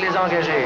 les engagés.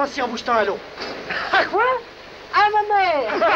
Pensé en vous jetant à l'eau À quoi? À ma mère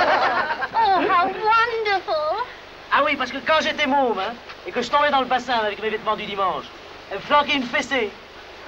Oh, how wonderful Ah oui, parce que quand j'étais môme, hein, et que je tombais dans le bassin avec mes vêtements du dimanche, elle me flanquait une fessée.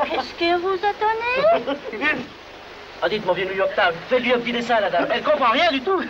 Est-ce que vous attendez? Ah, dites, mon vieux New York Times, faites-lui un petit dessin, la dame. Elle comprend rien du tout.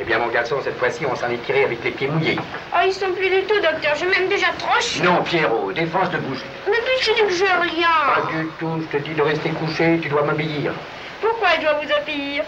Eh bien, mon garçon, cette fois-ci, on s'en est tiré avec les pieds mouillés. Oh, ils sont plus du tout, docteur. J'ai même déjà trop chaud. Non, Pierrot, défense de bouger. Mais puis je dis que j'ai Pas rien. du tout, je te dis de rester couché, tu dois m'obéir. Pourquoi je dois vous obéir?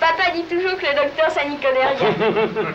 Papa dit toujours que le docteur, ça n'y connaît rien.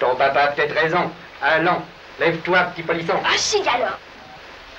Ton papa a peut-être raison. Allons, lève-toi, petit polisson. Ah si, alors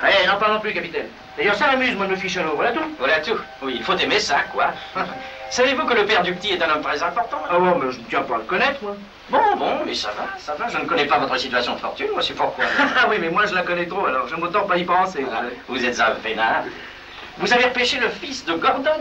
Allez, n'en parlons plus, capitaine. D'ailleurs, ça m'amuse, moi, de me ficher à l'eau. Voilà tout. Voilà tout. Oui, il faut aimer ça, quoi. Savez-vous que le père du petit est un homme très important? Ah ouais, mais je ne tiens pas à le connaître, moi. Bon, bon, mais ça va, ça va. Je ne connais pas votre situation de fortune, moi, c'est pourquoi. Ah oui, mais moi, je la connais trop, alors j'aime autant pas y penser. Vous êtes un vénard. Vous avez repêché le fils de Gordon.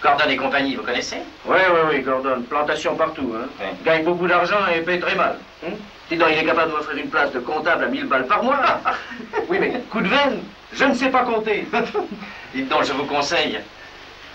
Gordon et compagnie, vous connaissez? Oui, oui, oui, Gordon. Plantation partout. Hein. Ouais. Gagne beaucoup d'argent et paye très mal. Hein. Dis donc, il est capable de m'offrir une place de comptable à 1000 balles par mois. oui, mais coup de veine, je ne sais pas compter. Dites donc, je vous conseille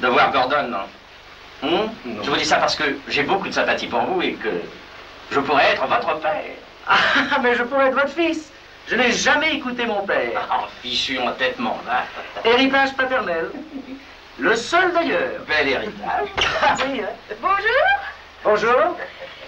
de voir Gordon, Hum Je vous dis ça parce que j'ai beaucoup de sympathie pour vous et que je pourrais être votre père. ah, mais je pourrais être votre fils. Je n'ai jamais écouté mon père. Oh, fichu entêtement, va. Héritage paternel. Le seul d'ailleurs. Bel héritage. Ah oui, hein. Bonjour, Bonjour,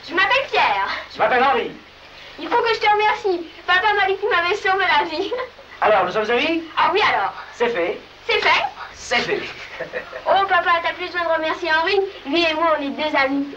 je m'appelle Pierre. je m'appelle Henri. Il faut que je te remercie. Papa m'a dit qu'il m'avait sauvé la vie. Alors, nous sommes amis? Ah oui alors, C'est fait. c'est fait? C'est fait. Oh papa, t'as plus besoin de remercier Henri. Lui et moi, on est deux amis.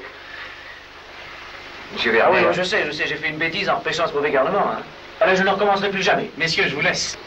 Monsieur Ah oui, Werner, je sais, je sais, j'ai fait une bêtise en repêchant ce mauvais garnement. Hein. Alors, je ne recommencerai plus jamais. Messieurs, je vous laisse.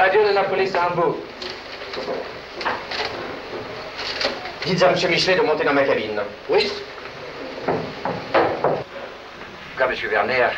radio de la police à Hambourg. Dites à M. Michelet de monter dans ma cabine. Oui En tout cas, Monsieur Werner,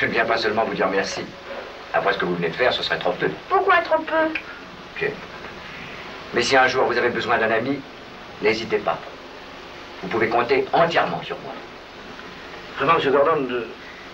je ne viens pas seulement vous dire merci. Après ce que vous venez de faire, ce serait trop peu. Pourquoi trop peu? Ok. Mais si un jour vous avez besoin d'un ami, n'hésitez pas. Vous pouvez compter entièrement sur moi. Vraiment, monsieur Gordon, de-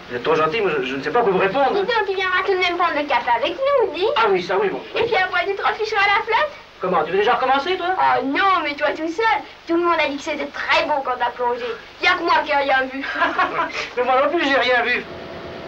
vous êtes trop gentil, mais je, je ne sais pas quoi vous répondre. Dis donc, tu viendras tout de même prendre le café avec nous, dis. Ah oui, ça oui, bon. Et puis après, tu te reficheras la flotte Comment, tu veux déjà recommencer, toi? Oh non, mais toi tout seul. Tout le monde a dit que c'était très beau quand t'as plongé. Y a que moi qui ai rien vu. Mais moi non plus, j'ai rien vu.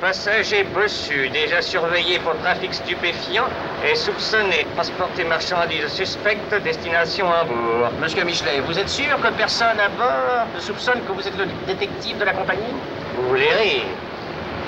Passager bossu, déjà surveillé pour trafic stupéfiant et soupçonné de transporter marchandises suspectes destination Hambourg. Monsieur Michelet, vous êtes sûr que personne à bord ne soupçonne que vous êtes le détective de la compagnie? Vous voulez rire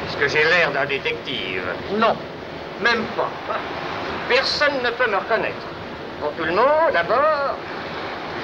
Est-ce que j'ai l'air d'un détective? Non, même pas. Personne ne peut me reconnaître. Pour tout le monde, d'abord,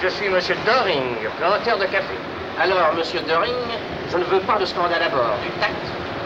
je suis Monsieur Doring, planteur de café. Alors, monsieur Doring, je ne veux pas de scandale à bord, du tact,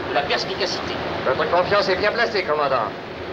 de la perspicacité. Votre confiance est bien placée, commandant.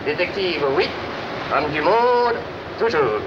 Détective, oui. Homme du monde, toujours.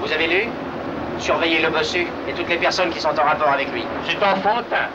Vous avez lu? Surveillez le bossu et toutes les personnes qui sont en rapport avec lui. C'est enfantin.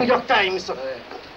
New York Times.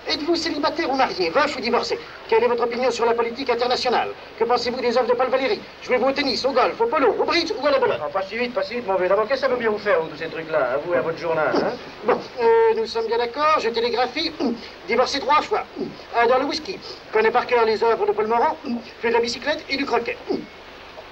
Êtes-vous célibataire ou marié, veuf ou divorcé Quelle est votre opinion sur la politique internationale Que pensez-vous des œuvres de Paul Valéry Jouez-vous au tennis, au golf, au polo, au bridge ou à la belote pas si vite, pas si vite, mon vieux. D'abord, qu'est-ce que ça veut bien vous faire, vous, tous ces trucs-là À vous et à votre journal, hein Bon, euh, nous sommes bien d'accord, je télégraphie, divorcé trois fois, adore le whisky, connaît par cœur les œuvres de Paul Morand, fait de la bicyclette et du croquet. Bon,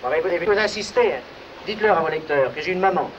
ben, écoutez, vous insistez, hein. Dites-leur à vos lecteurs que j'ai une maman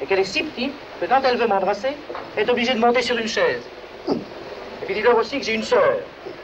et qu'elle est si petite que quand elle veut m'embrasser, elle est obligée de monter sur une chaise. Et puis dites-leur aussi que j'ai une sœur,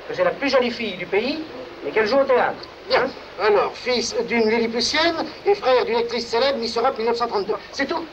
que c'est la plus jolie fille du pays et qu'elle joue au théâtre. Bien, alors, fils d'une Lilliputienne et frère d'une actrice célèbre Miss Europe 1932. C'est tout?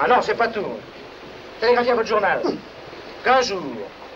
Ah non, c'est pas tout. Télégraphiez à votre journal qu'un jour,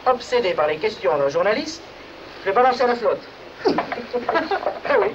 obsédé par les questions d'un journaliste, je vais balancer à la flotte. ah oui.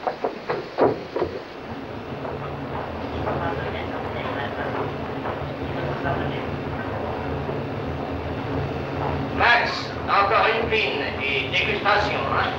Encore une pine et dégustation, hein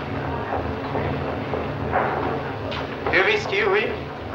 Deux whisky, oui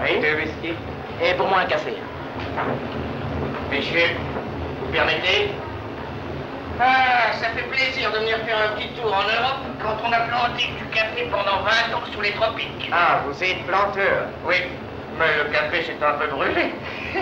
Oui, deux whisky. Et pour moi, un café. Messieurs, vous permettez? Ah, ça fait plaisir de venir faire un petit tour en Europe quand on a planté du café pendant 20 ans sous les tropiques. Ah, vous êtes planteur Oui, mais le café s'est un peu brûlé.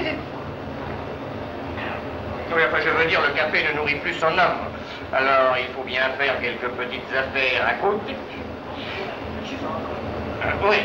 oui, enfin, je veux dire, le café ne nourrit plus son homme. Alors, il faut bien faire quelques petites affaires à côté. Euh, oui,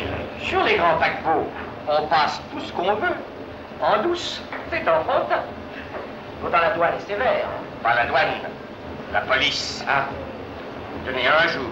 sur les grands paquebots, on passe tout ce qu'on veut. En douce, c'est enfantin. Pourtant, la douane est sévère. Pas la douane, la police. Ah. Tenez, un jour,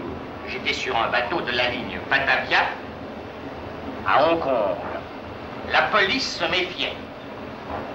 j'étais sur un bateau de la ligne Batavia à Hong Kong. La police se méfiait.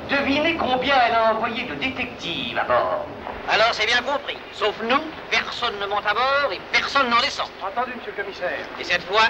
Devinez combien elle a envoyé de détectives à bord. Alors, c'est bien compris. Sauf nous, personne ne monte à bord et personne n'en descend. Entendu, monsieur le commissaire. Et cette fois,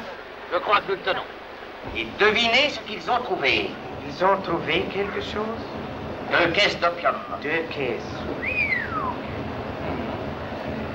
je crois que nous le tenons. Et devinez ce qu'ils ont trouvé. Ils ont trouvé quelque chose? Deux caisses d'opium. Deux caisses.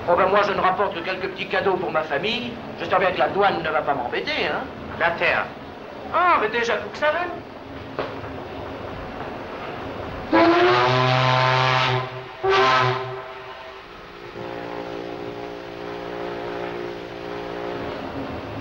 Oh ben moi, je ne rapporte que quelques petits cadeaux pour ma famille. J'espère bien que la douane ne va pas m'embêter, hein La terre. Ah, mais déjà, faut que ça vienne.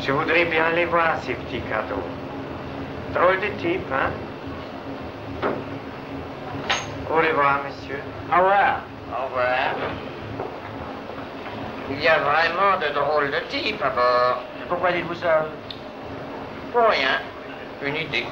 Je voudrais bien les voir, ces petits cadeaux. Drôle de type, hein? Au revoir, monsieur. Au revoir. Au revoir. Il y a vraiment de drôles de types à bord. Pourquoi dites-vous ça? Pour rien. Une idée.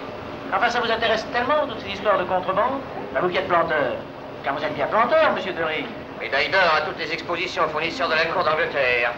Enfin, ça vous intéresse tellement, toutes ces histoires de contrebande? Bah, Vous qui êtes planteur. Car vous êtes bien planteur, monsieur Dury. Médaille d'or à toutes les expositions fournisseurs de la cour d'Angleterre.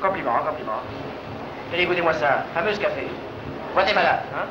Compliment, compliment. Et écoutez-moi ça, fameuse café. Guatemala, hein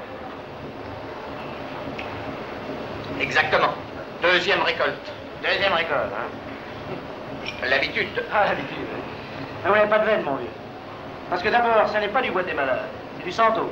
Exactement. Deuxième récolte. Deuxième récolte, hein L'habitude. Ah, l'habitude. Mais vous n'avez pas de veine, mon vieux. Parce que d'abord, ce n'est pas du Guatemala, c'est du Santos.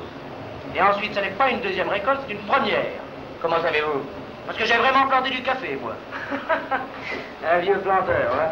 Et ensuite, ce n'est pas une deuxième récolte, c'est une première. Comment savez-vous? Parce que j'ai vraiment planté du café, moi. Un vieux planteur, hein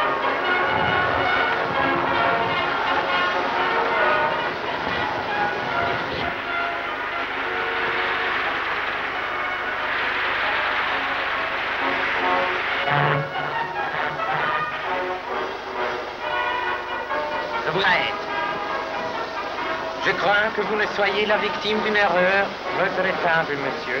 que vous ne soyez la victime d'une erreur regrettable, monsieur.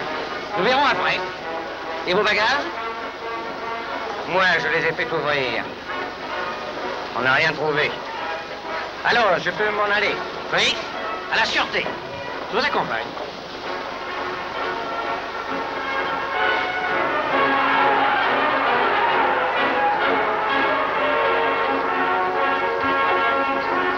Nous verrons après. Et vos bagages? Moi, je les ai fait ouvrir. On n'a rien trouvé. Alors, je peux m'en aller. Oui À la sûreté. Je vous accompagne.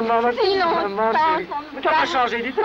Maman, ma Si longtemps maman, chérie. Mais t'as pas changé du tout.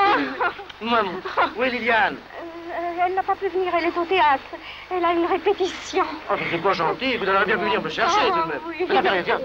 Maman. Oui, Liliane? Euh, elle n'a pas pu venir, elle est au théâtre. Elle a une répétition. Oh, mais c'est pas gentil. Vous auriez bien pu venir me chercher tout de même. Ah, oui. Viens, viens, viens.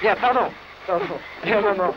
Viens, pardon. Pardon. Viens, maman.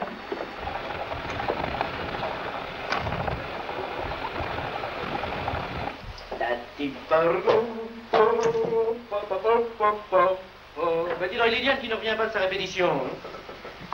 Bah, dis donc, Liliane qui ne revient pas de sa répétition. hein.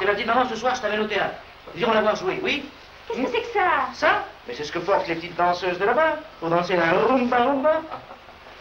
Elle m'a dit, maman, ce soir, je t'amène au théâtre. Irons la voir jouer, oui Qu'est-ce que c'est que ça? Ça? Mais c'est ce que portent les petites danseuses de là-bas, pour danser la rumba rumba.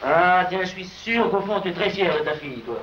Ah, tiens, je suis sûr qu'au fond, tu es très fier de ta fille, toi.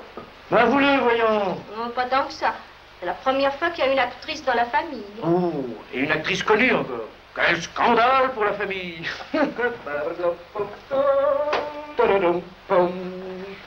Bah, vous-le, voyons. Non, pas tant que ça. C'est la première fois qu'il y a une actrice dans la famille. Oh, et une actrice connue encore. Quel scandale pour la famille.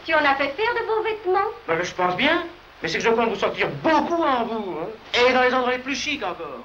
Tu en as fait faire de beaux vêtements? Ben, je pense bien. Mais c'est que je compte vous sortir beaucoup en vous. hein. Et dans les endroits les plus chics encore.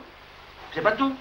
C'est pas tout.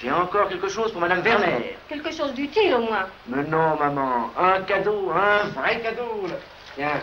J'ai encore quelque chose pour Madame Werner. Quelque chose d'utile au moins. Mais non, maman. Un cadeau, un vrai cadeau. là. Tiens,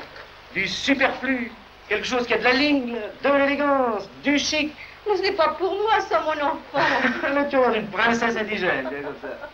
du superflu. Quelque chose qui a de la ligne, de l'élégance, du chic. Mais ce n'est pas pour moi, ça, mon enfant. Le tour d'une princesse indigène, bien comme ça.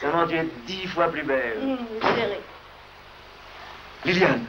Seulement, tu es dix fois plus belle. Verrai. Liliane.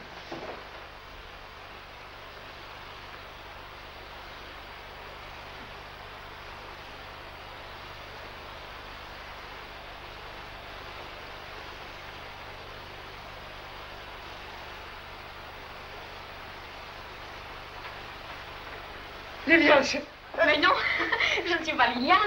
Mais non, je ne suis pas Liliane.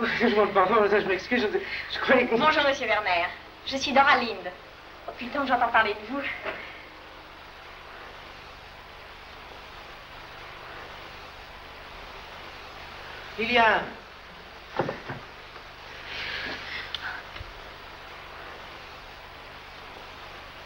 Oh, je demande pardon, je m'excuse, je, croyais que... Bonjour, monsieur Werner. Je suis Dora Linde. Depuis oh, le temps que j'entends parler de vous. Liliane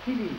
Lily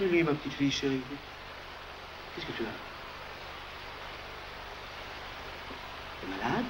Lily, ma petite fille chérie. Qu'est-ce que tu as? Malade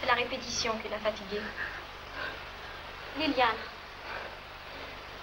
C'est la répétition qui l'a fatiguée. Liliane,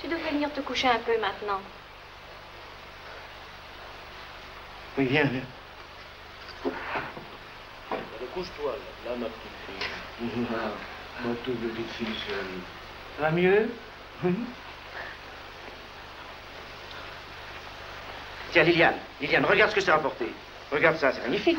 tu devrais venir te coucher un peu maintenant. Oui, viens, viens. Allez, couche-toi, là, ma petite fille. Ah, ma toute petite fille chérie. Ça va mieux Mhm. Tiens, Liliane, Liliane, regarde ce que c'est rapporté. Regarde ça, c'est magnifique.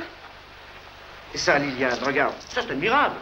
Et ça, Liliane, regarde, ça c'est admirable.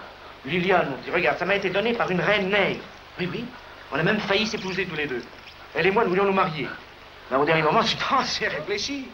Liliane, mon petit, regarde, ça m'a été donné par une reine nègre. Oui, oui, on a même failli s'épouser tous les deux. Elle et moi, nous voulions nous marier. Mais au dernier moment, je j'ai réfléchi.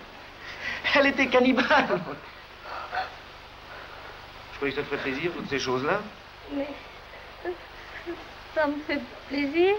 Elle était cannibale. Je croyais que ça te ferait plaisir, toutes ces choses-là. Mais ça me fait plaisir.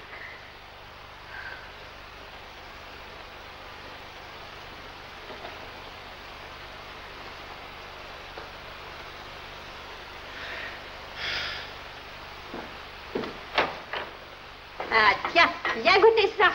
Ah, tiens, viens goûter ça.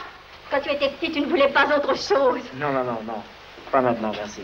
Quand tu étais petite, tu ne voulais pas autre chose. Non, non, non, non. Pas maintenant, merci.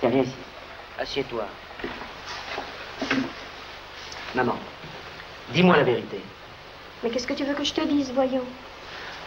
Tiens, viens ici. Assieds-toi. Maman, dis-moi la vérité. Mais qu'est-ce que tu veux que je te dise, voyons?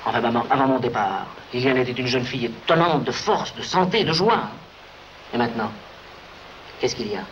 Enfin, maman, avant mon départ, Liliane était une jeune fille étonnante de force, de santé, de joie. Et maintenant, qu'est-ce qu'il y a?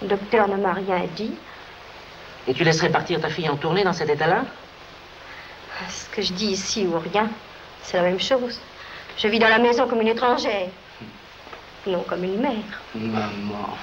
Le docteur ne m'a rien dit. Et tu laisserais partir ta fille en tournée dans cet état-là? Ce que je dis ici ou rien, c'est la même chose. Je vis dans la maison comme une étrangère. Non comme une mère. Maman.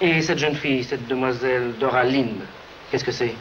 Et cette jeune fille, cette demoiselle Dora Lynn, qu'est-ce que c'est?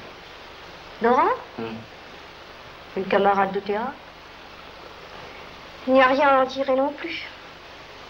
Dora? Hmm. Une camarade de théâtre? Il n'y a rien à en tirer non plus.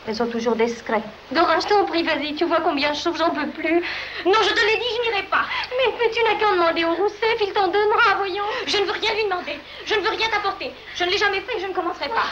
Elles sont toujours discrètes. Dora, je t'en prie, vas-y, tu vois combien je souffre, j'en peux plus. Non, je te l'ai dit, je n'irai pas. Mais, mais tu n'as qu'à en demander au Rousseff, il t'en donnera, voyons. Je ne veux rien lui demander. Je ne veux rien t'apporter. Je ne l'ai jamais fait et je ne commencerai pas.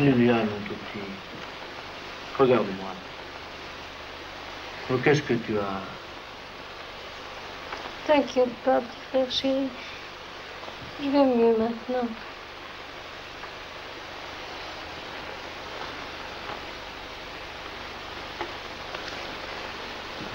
Liliane, mon petit. Regarde-moi. Oh, Qu'est-ce que tu as T'inquiète pas, petit frère chéri. Je vais mieux maintenant.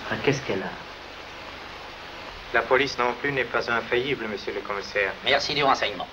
Ah, Qu'est-ce qu'elle a La police non plus n'est pas infaillible, monsieur le commissaire. Merci du renseignement.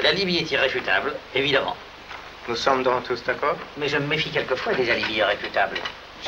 L'alibi est irréfutable, évidemment. Nous sommes donc tous d'accord Mais je me méfie quelquefois des alibis irréfutables.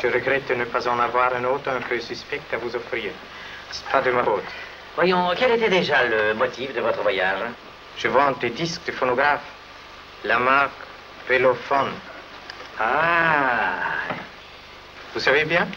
Je regrette de ne pas en avoir un autre un peu suspect à vous offrir. C'est pas de ma faute. Voyons, quel était déjà le motif de votre voyage? Je vends des disques de phonographe. La marque Velophone. Ah Vous savez bien,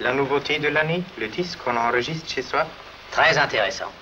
la nouveauté de l'année, le disque qu'on enregistre chez soi. Très intéressant.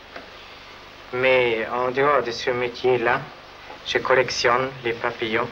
Mais en dehors de ce métier-là, je collectionne les papillons.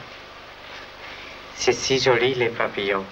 C'est si joli, les papillons.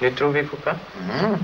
Ne trouvez-vous pas? Mhm.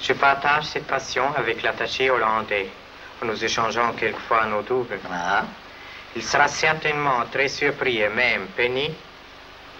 Je partage cette passion avec l'attaché hollandais. Nous échangeons quelquefois nos doubles. Ah. Il sera certainement très surpris et même peiné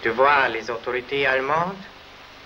de voir les autorités allemandes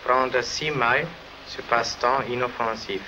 prendre si mal ce passe-temps inoffensif.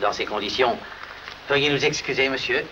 Dans ces conditions, veuillez nous excuser, monsieur.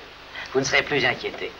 Vous ne serez plus inquiété.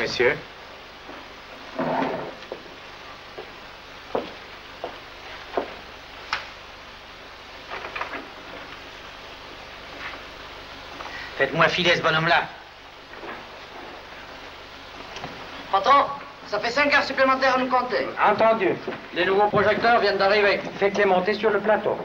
Monsieur, Faites-moi filer ce bonhomme-là. Patron, ça fait cinq heures supplémentaires à nous compter. entendu. Les nouveaux projecteurs viennent d'arriver. Faites-les monter sur le plateau.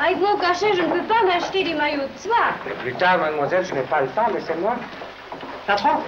Avec mon cachet, je ne peux pas m'acheter des maillots de soie. Plus tard, mademoiselle, je n'ai pas le temps, laissez-moi. Patron,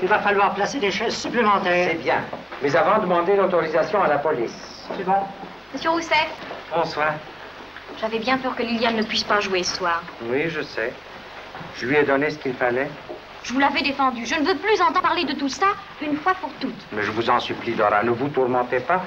il va falloir placer des chaises supplémentaires. C'est bien. Mais avant, demandez l'autorisation à la police. C'est bon. Monsieur Rousseff, Bonsoir. j'avais bien peur que Liliane ne puisse pas jouer ce soir. Oui, je sais. Je lui ai donné ce qu'il fallait. Je vous l'avais défendu. Je ne veux plus entendre parler de tout ça une fois pour toutes. Mais je vous en supplie, Dora, ne vous tourmentez pas.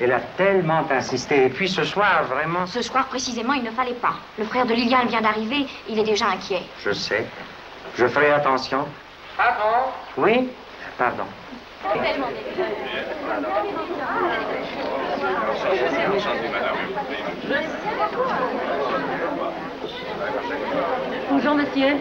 Elle a tellement insisté. Et puis ce soir, vraiment. Ce soir, précisément, il ne fallait pas. Le frère de Liliane vient d'arriver. Il est déjà inquiet. Je sais. Je ferai attention. Pardon? Oui? Pardon. Bonjour, monsieur.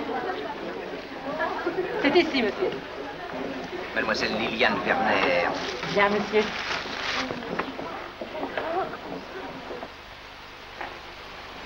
C'est ici, monsieur. Mademoiselle Liliane Werner. Bien, monsieur.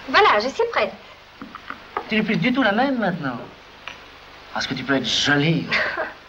Voilà, je suis prête. Tu n'es plus du tout la même maintenant. Parce que tu peux être jolie.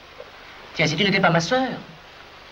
Tiens, si tu n'étais pas ma sœur,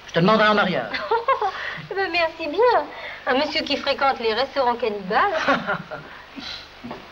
je te demanderais en mariage. Ben, merci bien. Un monsieur qui fréquente les restaurants cannibales.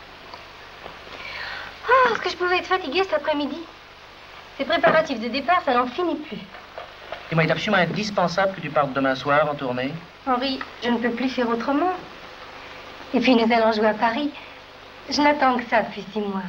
Ah, est-ce que je pouvais être fatiguée cet après-midi Ces préparatifs de départ, ça n'en finit plus. Dis-moi, il est absolument indispensable que tu partes demain soir en tournée. Henri, je ne peux plus faire autrement. Et puis nous allons jouer à Paris. Je n'attends que ça depuis six mois.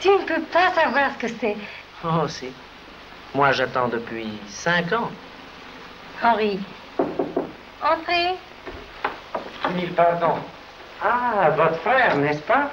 Tu ne peux pas savoir ce que c'est. Oh, si. Moi, j'attends depuis cinq ans. Henri, entrez. Mille pardons. Ah, votre frère, n'est-ce pas?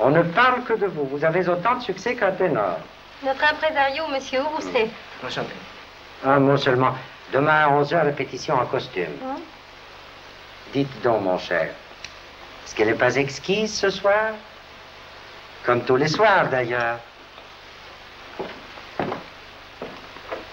On ne parle que de vous. Vous avez autant de succès qu'un ténor. Notre impresario, monsieur Rousset. Enchanté. Un mot seulement. Demain à 11h, répétition en costume. Hein Dites donc, mon cher, est-ce qu'elle n'est pas exquise ce soir? Comme tous les soirs, d'ailleurs.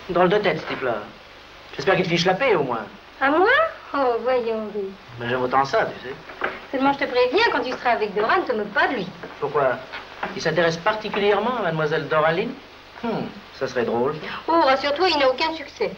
Drôle de tête, ce type-là. J'espère qu'il te fiche la paix, au moins. À moi? Oh, voyons, Henri. Mais j'aime autant ça, tu sais. Seulement, je te préviens, quand tu seras avec Dora, ne te moque pas de lui. Pourquoi? Il s'intéresse particulièrement à mademoiselle Doraline Hum, ça serait drôle. Oh, rassure-toi, il n'a aucun succès.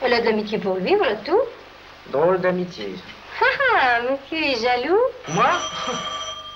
Elle a de l'amitié pour lui, voilà tout. Drôle d'amitié. Ah, ah, monsieur est jaloux. Moi?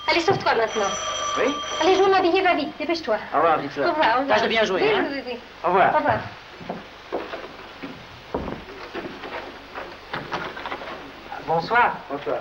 Allez, sauve-toi maintenant. Oui? Allez, je vais m'habiller, va vite, dépêche-toi. Au revoir, petite Au revoir, au revoir. Tâche de bien jouer, oui, hein oui, oui, oui. Au revoir. Au revoir. Bonsoir. Bonsoir.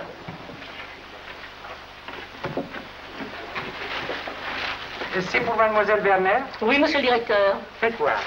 C'est pour mademoiselle Werner Oui, monsieur le directeur. Faites voir.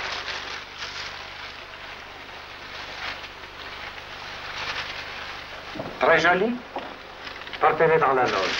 Très jolie. Portez-les dans la loge.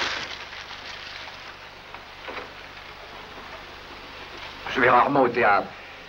Je vais rarement au théâtre.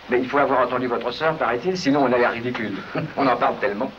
Mais il faut avoir entendu votre sœur, paraît-il, sinon on a l'air ridicule. On en parle tellement.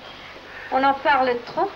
On en parle trop.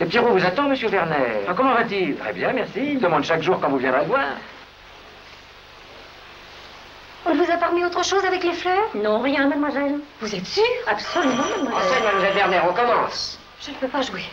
Et Pierrot vous attend, monsieur Vernet. Ah, comment va-t-il? Très bien, merci. Il demande chaque jour quand vous viendrez le voir. On ne vous a pas remis autre chose avec les fleurs? Non, rien, mademoiselle. Vous êtes sûre? Absolument, mademoiselle. Enseigne, mademoiselle Werner, on commence. Je ne peux pas jouer.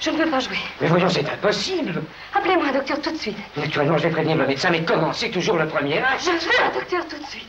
Je ne peux pas jouer. Mais voyons, c'est impossible. Appelez-moi un docteur tout de suite. Naturellement, je vais prévenir le médecin, mais comment? C'est toujours le premier acte. Je veux un docteur tout de suite.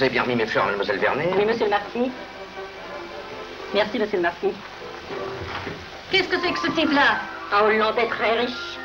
Vous avez bien remis mes fleurs, mademoiselle Vernet Oui, monsieur le marquis. Merci, monsieur le marquis. Qu'est-ce que c'est que ce type-là? Un Hollandais très riche.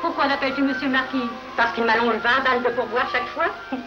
Pourquoi l'appelles-tu monsieur le marquis? Parce qu'il m'allonge 20 balles de pourboire chaque fois.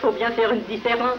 Faut bien faire une différence.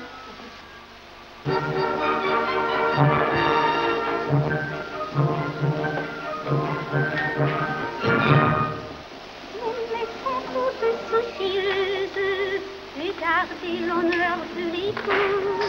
Garder l'honneur de l'époux.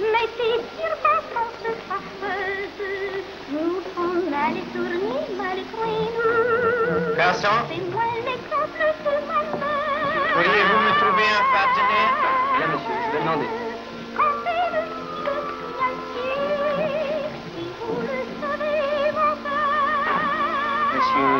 Mais ces circonstances farfeuses nous font mal tourner malgré nous. Garçon, C'est moi l'exemple de ma mère. pourriez-vous me trouver un partenaire? Bien, monsieur, je vais demander. Quand c'est le financier, si vous le savez, mon père. Monsieur,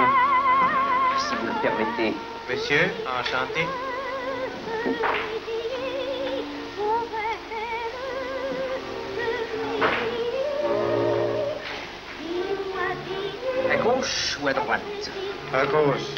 si vous le permettez. Monsieur, enchanté. Gauche ou à droite À gauche.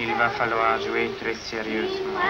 Il va falloir jouer très sérieusement.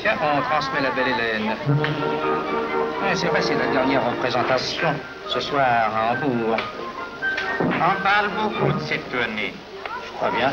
Tiens, on transmet la belle Hélène. Ouais, c'est vrai, c'est la dernière représentation ce soir à Hambourg. On parle beaucoup de cette tournée. Je crois bien.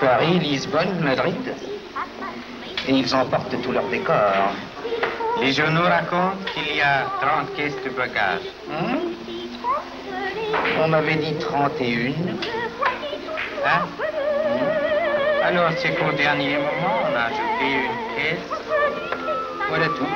Paris, Lisbonne, Madrid. Et ils emportent tout leur décor. Les journaux racontent qu'il y a 30 caisses de bagages. Hein? On m'avait dit 31. Hein? Alors c'est qu'au dernier moment, on a ajouté une caisse. Voilà tout.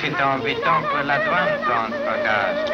C'est embêtant pour la douane, de bagages.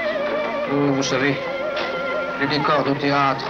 Oh, vous savez, les décors de théâtre,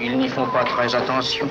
ils n'y font pas très attention.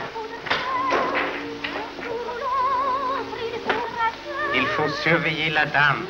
Il faut surveiller la dame.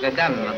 La dame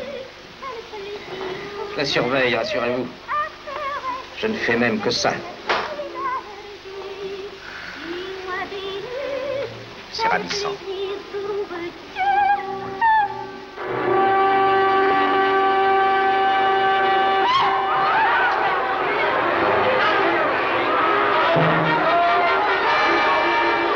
Je la surveille, rassurez-vous. Je ne fais même que ça. C'est ravissant.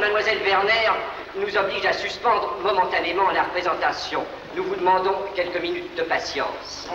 Mademoiselle Werner nous oblige à suspendre momentanément la représentation. Nous vous demandons quelques minutes de patience.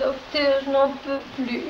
Docteur, je n'en peux plus.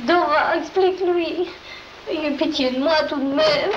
Dora, explique-lui. Ayez pitié de moi tout de même.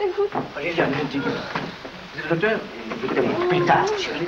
Écoute, Liliane, je dis. Le docteur Plus tard, chérie.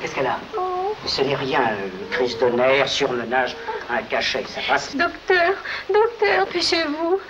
Qu'est-ce qu'elle a oh. Ce n'est rien, une crise de nerfs, surmenage, un cachet, ça passe. Docteur, docteur, dépêchez-vous.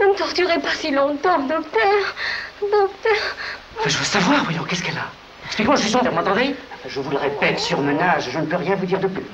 Ne me torturez pas si longtemps, docteur. Docteur. Enfin, je veux savoir, voyons, qu'est-ce qu'elle a Explique-moi, je suis sourd, vous m'entendez Enfin, Je vous le répète, surmenage, je ne peux rien vous dire de plus.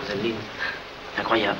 Rosaline, incroyable.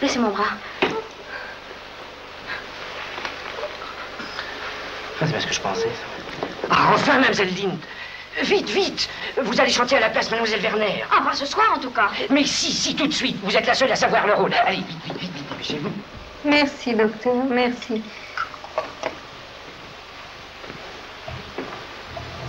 Laissez mon bras. Ça, c'est pas ce que je pensais. Ah, enfin, mademoiselle Lind Vite, vite Vous allez chanter à la place mademoiselle Werner. Ah, pas ce soir en tout cas. Mais si, si, tout de suite. Vous êtes la seule à savoir le rôle. Allez, vite, vite, vite, vite, dépêchez-vous. Merci, docteur, merci.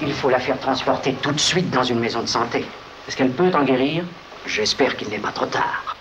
Il faut la faire transporter tout de suite dans une maison de santé. Est-ce qu'elle peut en guérir? J'espère qu'il n'est pas trop tard.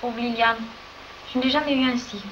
Pauvre Liliane, je n'ai jamais eu ainsi.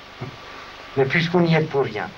Mais puisque vous n'y êtes pour rien,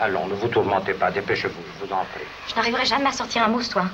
allons, ne vous tourmentez pas, dépêchez-vous, je vous en prie. Je n'arriverai jamais à sortir un mot ce soir.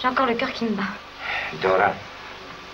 J'ai encore le cœur qui me bat. Dora,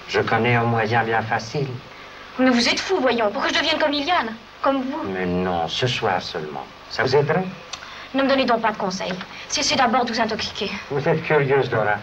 je connais un moyen bien facile. Mais vous êtes fou, voyons, pour que je devienne comme Liliane, comme vous. Mais non, ce soir seulement. Ça vous aiderait? Ne me donnez donc pas de conseils. Cessez d'abord de vous intoxiquer. Vous êtes curieuse, Dora.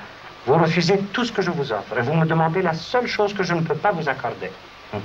Vous refusez tout ce que je vous offre et vous me demandez la seule chose que je ne peux pas vous accorder.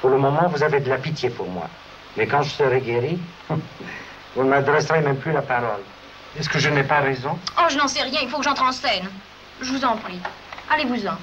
Pour le moment, vous avez de la pitié pour moi. Mais quand je serai guéri, vous ne m'adresserez même plus la parole. Est-ce que je n'ai pas raison? Oh, je n'en sais rien, il faut que j'entre en scène. Je vous en prie. Allez-vous-en.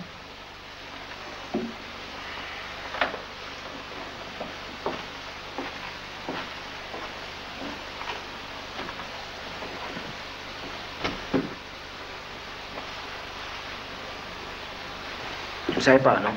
Ne savais pas, non?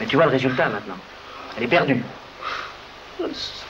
Mais tu vois le résultat maintenant. Elle est perdue.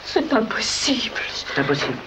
C'est impossible. C'est impossible.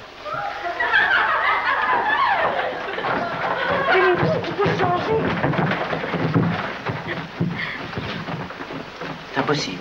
C'est impossible.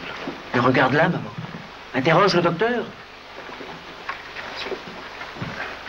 Mais regarde là, maman. Interroge le docteur.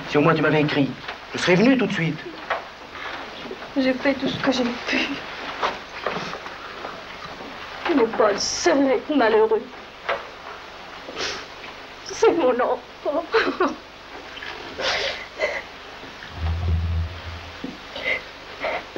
Si au moins tu m'avais écrit, je serais venu tout de suite. J'ai fait tout ce que j'ai pu. Être malheureux. C'est mon enfant.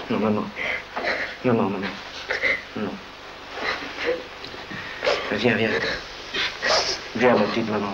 Non, maman. Non, non, maman. Non. Viens, viens. Viens, ma petite maman.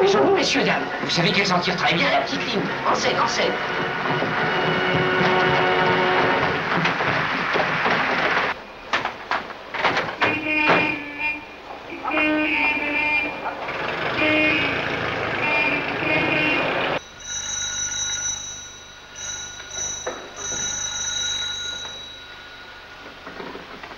Bonjour, messieurs, dames. Vous savez qu'elles en tirent très bien, la petite ligne. En scène, en scène.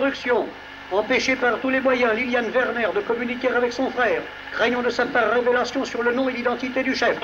Nouvelles instructions. Empêcher par tous les moyens Liliane Werner de communiquer avec son frère. Craignons de sa part révélation sur le nom et l'identité du chef.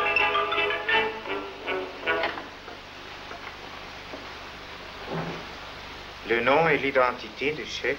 Le nom et l'identité du chef?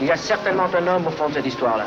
Il y a certainement un homme au fond de cette histoire-là.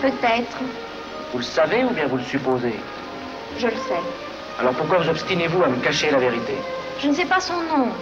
Peut-être. Vous le savez ou bien vous le supposez? Je le sais. Alors pourquoi vous obstinez-vous à me cacher la vérité? Je ne sais pas son nom.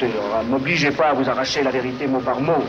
Écoutez, Laura, m'obligez pas à vous arracher la vérité mot par mot.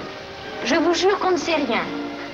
Je vous jure qu'on ne sait rien.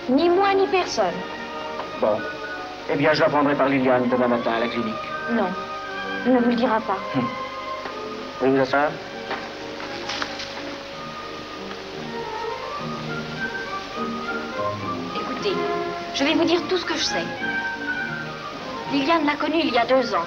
Ni moi, ni personne. Bon. Eh bien, je l'apprendrai par Liliane demain matin à la clinique. Non. Elle ne vous le dira pas. Vous vous asseoir Écoutez, je vais vous dire tout ce que je sais. Liliane l'a connue il y a deux ans.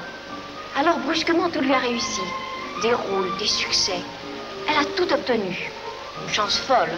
Alors brusquement, tout lui a réussi. Des rôles, des succès. Elle a tout obtenu. Une chance folle.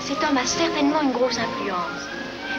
Cet homme a certainement une grosse influence.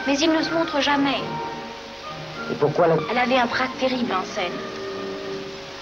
Mais il ne se montre jamais. Et pourquoi la... Elle avait un praque terrible en scène.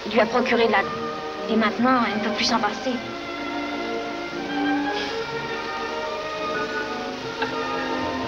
Il lui a procuré de la... Et maintenant, elle ne peut plus s'en passer.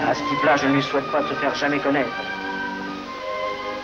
À ce type-là, je ne lui souhaite pas de se faire jamais connaître.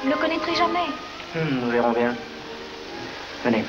Vous ne le connaîtrez jamais. Hmm, nous verrons bien. Venez.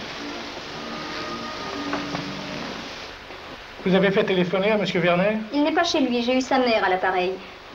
Vous avez fait téléphoner à M. Werner Il n'est pas chez lui, j'ai eu sa mère à l'appareil.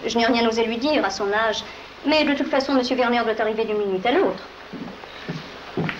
Je n'ai rien osé lui dire à son âge. Mais de toute façon, M. Werner doit arriver d'une minute à l'autre.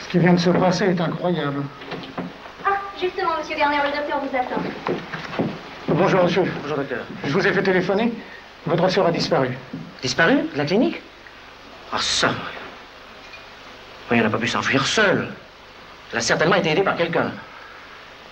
Ce qui vient de se passer est incroyable. Ah, justement, M. Werner, le docteur vous attend. Bonjour, monsieur. Bonjour, docteur. Je vous ai fait téléphoner. Votre sœur a disparu. Disparu De la clinique Ah, ça Oui, elle n'a pas pu s'enfuir seule. Elle a certainement été aidée par quelqu'un.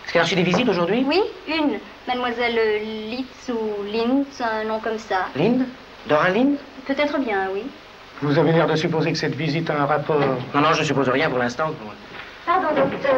Est-ce qu'elle a reçu des visites aujourd'hui? Oui, une. Mademoiselle Litz ou Lintz, un nom comme ça. Lynn Dora Lynn Peut-être bien, oui. Vous avez l'air de supposer que cette visite a un rapport... Non, non, je ne suppose rien pour l'instant. Pardon, docteur.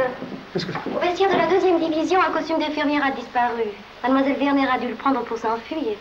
Qu'est-ce que... Au vestiaire de la deuxième division, un costume d'infirmière a disparu. Mademoiselle Werner a dû le prendre pour s'enfuir.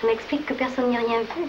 Je m'explique que personne n'y a rien vu.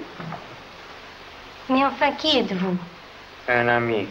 Mais enfin, qui êtes-vous? Un ami.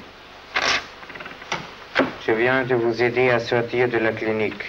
Je viens de vous aider à sortir de la clinique.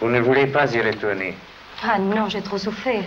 Vous ne voulez pas y retourner. Ah non, j'ai trop souffert.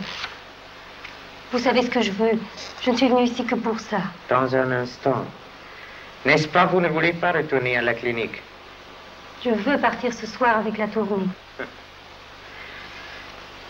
Vous savez ce que je veux. Je ne suis venue ici que pour ça. Dans un instant. N'est-ce pas, vous ne voulez pas retourner à la clinique? Je veux partir ce soir avec la tournée.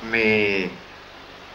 Mais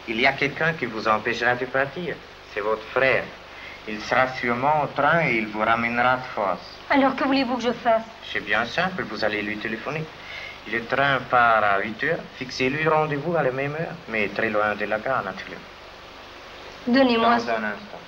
il y a quelqu'un qui vous empêchera de partir. C'est votre frère. Il sera sûrement au train et il vous ramènera de force. Alors que voulez-vous que je fasse C'est bien simple, vous allez lui téléphoner. Le train part à 8 heures. Fixez-lui rendez-vous à la même heure, mais très loin de la gare, naturellement. Donnez-moi Dans un instant.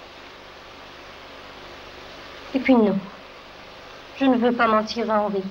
Et puis non. Je ne veux pas mentir à Henri.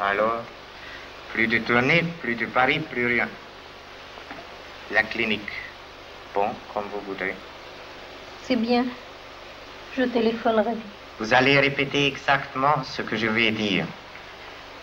Alors, plus de tournée, plus de Paris, plus rien. La clinique. Bon, comme vous voudrez. C'est bien. Je téléphonerai. Vous allez répéter exactement ce que je vais dire.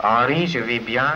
Henri, je vais bien.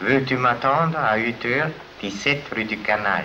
Veux-tu m'attendre à 8 heures, 17 rue du Canal?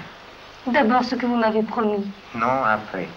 D'abord ce que vous m'avez promis. Non, après.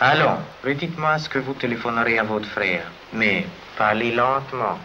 Allons, redites-moi ce que vous téléphonerez à votre frère. Mais parlez lentement.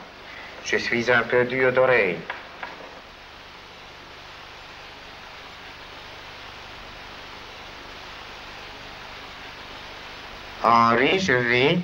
Je suis un peu dur d'oreille. Henri, je vais.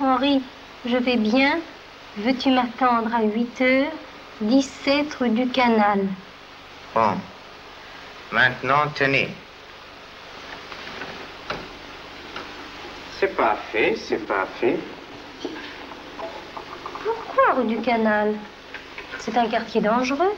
Henri, je vais bien. Veux-tu m'attendre à 8 heures? 17 rue du Canal. Bon. Maintenant, tenez. C'est pas fait, c'est pas fait. Pourquoi rue du Canal? C'est un quartier dangereux.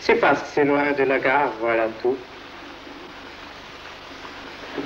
C'est parce que c'est loin de la gare, voilà tout.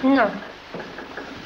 Non.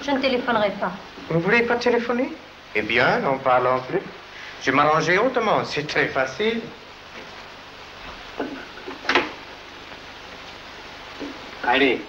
Je ne téléphonerai pas. Vous voulez pas téléphoner? Eh bien, n'en parlons plus. Je m'arrangeais autrement, c'est très facile. Allez,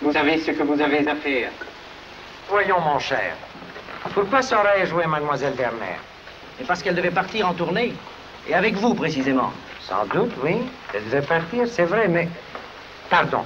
vous savez ce que vous avez à faire. Voyons, mon cher. Pourquoi saurais-je jouer Mademoiselle Werner Et parce qu'elle devait partir en tournée. Et avec vous, précisément. Sans doute, oui. Elle devait partir, c'est vrai, mais... Pardon.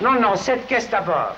Non, non, cette caisse d'abord.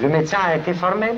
Le médecin a été formel.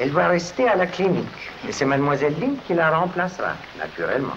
Elle doit rester à la clinique. Et c'est Mademoiselle Lynn qui la remplacera, naturellement.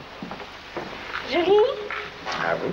Julie Ah oui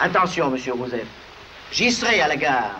Attention, monsieur Rousseff. J'y serai à la gare.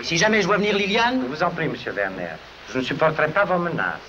Et si jamais je vois venir Liliane... Je vous en prie, monsieur Werner. Je ne supporterai pas vos menaces.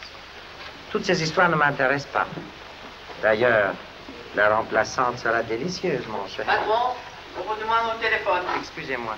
Toutes ces histoires ne m'intéressent pas. D'ailleurs, la remplaçante sera délicieuse, mon cher. Patron, on vous demande au téléphone. Excusez-moi.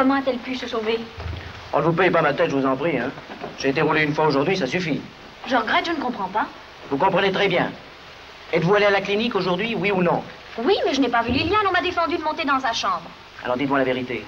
Comment a-t-elle pu se sauver On ne vous paye pas ma tête, je vous en prie. Hein. J'ai été roulé une fois aujourd'hui, ça suffit. Je regrette, je ne comprends pas. Vous comprenez très bien. Êtes-vous allé à la clinique aujourd'hui, oui ou non Oui, mais je n'ai pas vu Liliane, on m'a défendu de monter dans sa chambre. Alors dites-moi la vérité.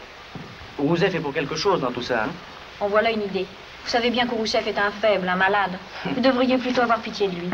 Rousseff est pour quelque chose dans tout ça, hein En voilà une idée. Vous savez bien que Rousseff est un faible, un malade. Vous devriez plutôt avoir pitié de lui.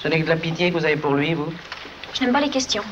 Ce n'est que de la pitié que vous avez pour lui, vous Je n'aime pas les questions.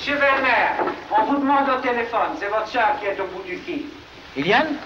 Monsieur Werner, on vous demande au téléphone. C'est votre soeur qui est au bout du fil. Liliane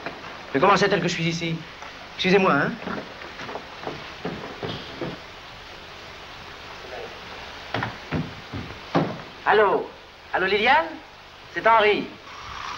Mais comment sait-elle que je suis ici Excusez-moi, hein Allô? Allô, Liliane? C'est Henri.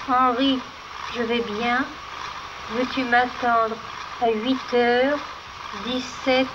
Henri, je vais bien. Veux-tu m'attendre à 8 heures 17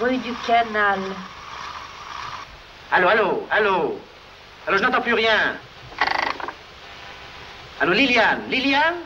rue du Canal? Allô, allô, allô? Allô, je n'entends plus rien. Allô, Liliane Liliane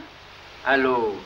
Allô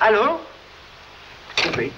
Allô Coupé.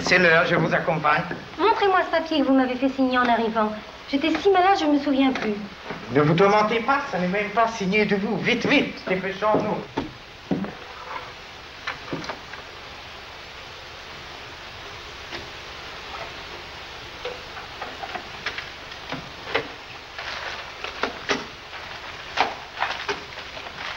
C'est l'heure, je vous accompagne. Montrez-moi ce papier que vous m'avez fait signer en arrivant. J'étais si malade, je ne me souviens plus. Ne vous tourmentez pas, ça n'est même pas signé de vous. Vite, vite, dépêchons-nous.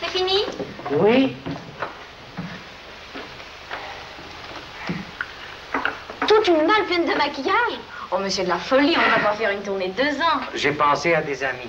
C'est fini Oui Toute une malle pleine de c'est de la folie, on va pas faire une tournée de deux ans. J'ai pensé à des amis.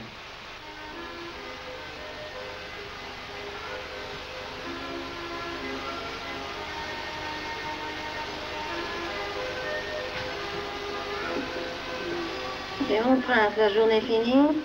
Et mon prince, la journée finie.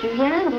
Tu viens,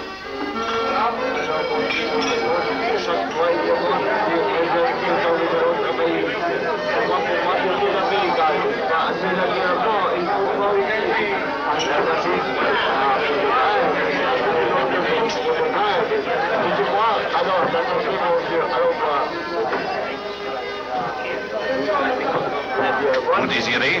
Vous désirez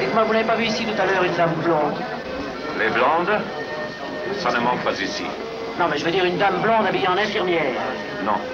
Dites-moi, vous n'avez pas vu ici tout à l'heure une dame blonde Les blondes Ça ne manque pas ici. Non, mais je veux dire une dame blonde habillée en infirmière. Non.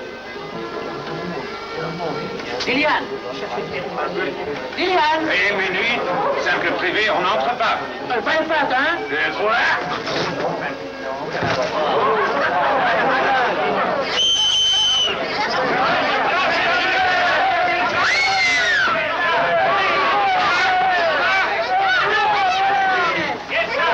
Liliane. Liliane. Et minuit, cercle privé, on n'entre pas. Euh, Pas une patte, hein? Le droit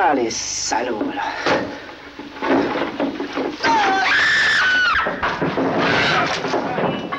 Ah, les salauds, là.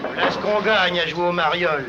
Voilà ce qu'on gagne à jouer au mariole?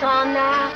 T'en as.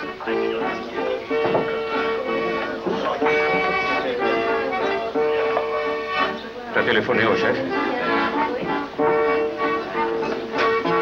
T'as téléphoné au chef?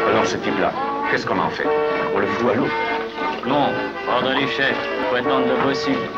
Alors ce type-là, qu'est-ce qu'on en fait? On le fout à l'eau Non, pardonnez, chef. Faut attendre le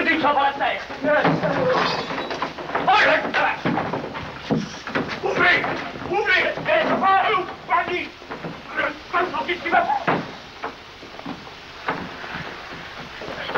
les dieux, il a foutu le sang dans la terre. Oh, la vache Ouvrez Ouvrez Eh, ça va où Bandit Qu'est-ce que tu vas faire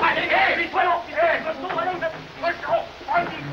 Allez, eh, vite, voyons Eh, cochon, allez, cochon, bandit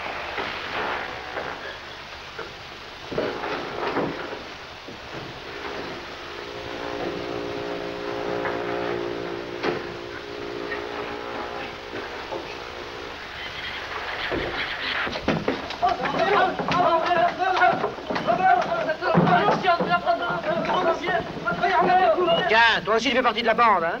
Tiens, toi aussi tu fais partie de la bande, hein.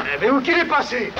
Eh, mais où qu'il est passé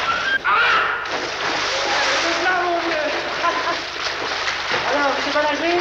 Alors, tu sais pas nager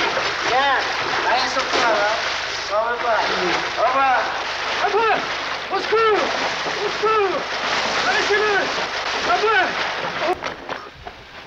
Viens, allez sur toi, là. Au revoir. Au revoir. À moi Au secours Au secours Arrêtez-le À moi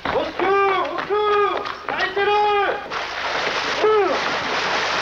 Au secours Au secours Arrêtez-le Au secours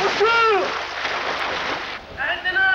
Au secours Arrêtez-le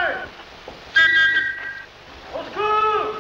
Au secours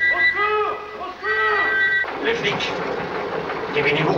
Au secours Au secours Les flics, devinez-vous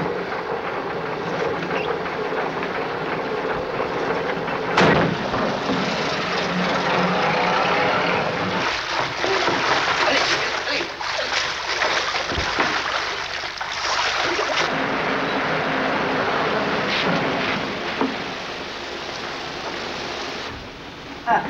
Ah.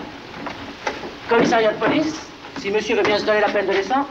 Commissariat de police, si monsieur veut bien se donner la peine de descendre.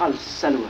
Ah, le salaud.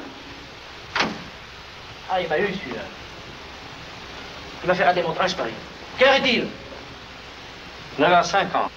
Ah, il m'a eu, celui-là. Il va faire un démontrage, Paris. Quelle heure est-il? 9h50.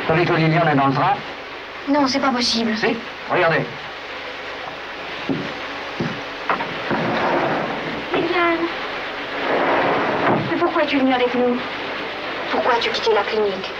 Vous savez que Liliane est dans le train? Non, c'est pas possible. Si, regardez. Liliane. Venue avec nous Pourquoi as-tu quitté la clinique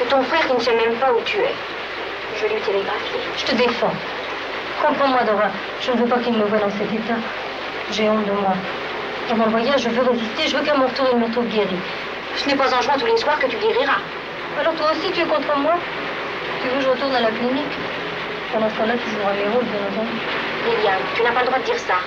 Et ton frère qui ne sait même pas où tu es Je lui télégraphier. Je te défends. Comprends-moi, Dora. Je ne veux pas qu'il me voie dans cet état. J'ai honte de moi. Pendant le voyage, je veux résister. Je veux qu'à mon retour, il me trouve guéri. Ce n'est pas en jouant tous les soirs que tu guériras. Alors toi aussi, tu es contre moi Tu veux que je retourne à la clinique Pendant ce temps-là, tu joueras mes rôles, bien entendu. Liliane, tu n'as pas le droit de dire ça.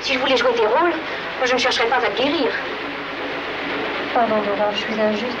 Si je voulais jouer tes rôles, moi je ne chercherais pas à te guérir. Pardon, je suis injuste.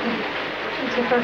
Je ne sais pas.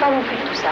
Parlons plus de tout ça.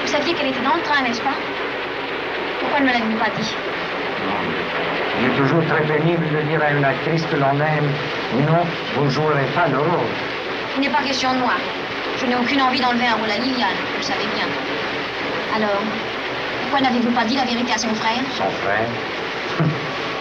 Vous saviez qu'elle était dans le train, n'est-ce pas? Pourquoi ne me l'avez-vous pas dit? Il est toujours très pénible de dire à une actrice que l'on aime, non, vous ne jouerez pas le rôle. Il n'est pas question de moi. Je n'ai aucune envie d'enlever un rôle à Liliane, vous le savez bien. Alors, pourquoi n'avez-vous pas dit la vérité à son frère? Son frère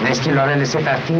N'est-ce qu'il l'aurait laissé partir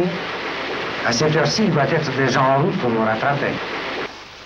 À cette heure-ci, il doit être déjà en route pour nous rattraper.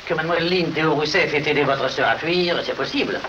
Que Mademoiselle Lynn Théo Rousseff ait aidé votre sœur à fuir, c'est possible.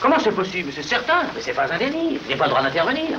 Comment c'est possible? C'est certain. Mais c'est pas un déni. Vous n'avez pas le droit d'intervenir.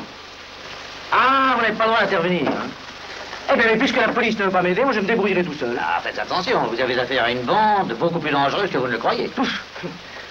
Ah, vous n'avez pas le droit d'intervenir. Hein? Eh bien, mais puisque la police ne veut pas m'aider, moi je me débrouillerai tout seul. Ah, faites attention, vous avez affaire à une bande beaucoup plus dangereuse que vous ne le croyez.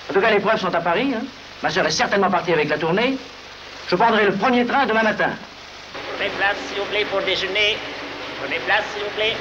En tout cas, les preuves sont à Paris. Hein. Ma sœur est certainement partie avec la tournée. Je prendrai le premier train demain matin. Prenez place, s'il vous plaît, pour déjeuner. Prenez place, s'il vous plaît.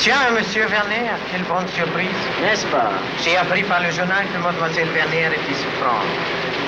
Tiens, monsieur Werner, quelle bonne surprise. N'est-ce pas? J'ai appris par le journal que mademoiselle Werner était souffrante.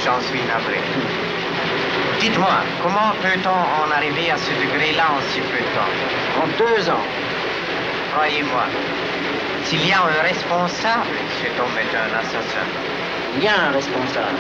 J'en suis navré. Dites-moi, comment peut-on en arriver à ce degré-là en si peu de temps En deux ans. Croyez-moi, s'il y a un responsable, cet homme est un assassin. Il y a un responsable.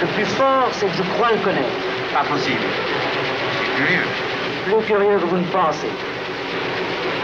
Le plus fort, c'est que je crois le connaître. Pas possible. C'est curieux. Plus curieux que vous ne pensez.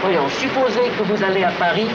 Voyons, supposez que vous allez à Paris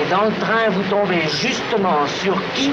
et dans le train vous tombez justement sur qui?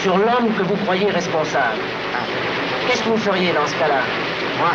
Sur l'homme que vous croyez responsable. Qu'est-ce que vous feriez dans ce cas-là Moi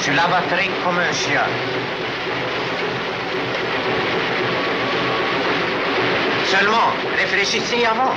Je l'abattrai comme un chien. Seulement, réfléchissez avant.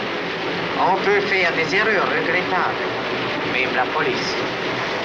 On peut faire des erreurs regrettables. Même la police.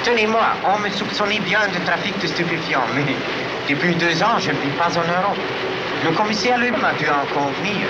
Tenez-moi, on me soupçonnait bien de trafic de stupéfiants, mais depuis deux ans, je ne vis pas en Europe. Le commissaire lui m'a dû en convenir.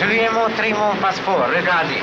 Je lui ai montré mon passeport, regardez.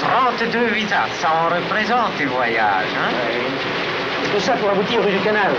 32 visas, ça en représente du voyage, hein Et tout ça pour aboutir rue du Canal?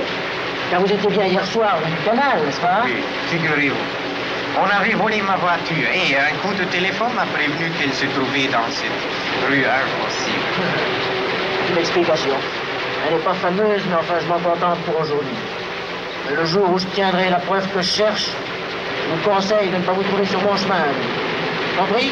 Car vous étiez bien hier soir rue du Canal, n'est-ce pas? Oui, figurez-vous. On avait volé ma voiture et un coup de téléphone m'a prévenu qu'elle se trouvait dans cette rue impossible. Une explication. Elle n'est pas fameuse, mais enfin, je m'en contente pour aujourd'hui. Le jour où je tiendrai la preuve que je cherche, je vous conseille de ne pas vous trouver sur mon chemin. Compris?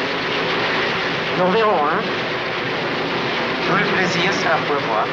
Nous reverrons, hein Tout le plaisir sera pour moi.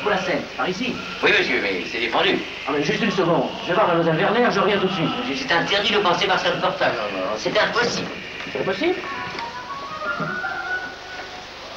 Pour la scène, par ici. Oui, monsieur, mais c'est défendu. Ah, mais juste une seconde. Je vais voir mademoiselle Werner, je reviens tout de suite. C'est interdit de passer par cette porte-là. C'est impossible. C'est possible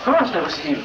Comment c'est possible?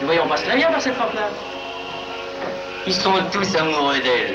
Nous voyons pas très bien par cette porte-là. Ils sont tous amoureux d'elle.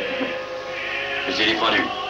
C'est défendu. Dora,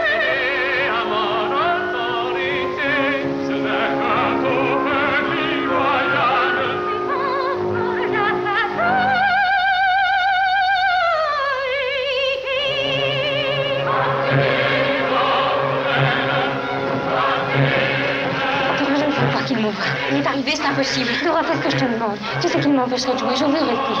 c'est impossible. Dora, fais ce que je te demande. Tu sais qu'il m'empêcherait de jouer. Je veux rester ici.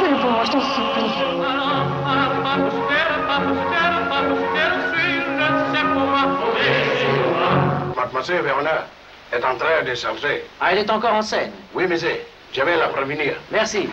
Fais-le pour moi, je t'en supplie. Mademoiselle Werner est en train de charger. Ah, elle est encore en scène Oui, monsieur. Je vais la prévenir. Merci.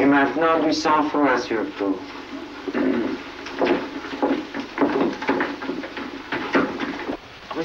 Et maintenant, du sang-froid surtout.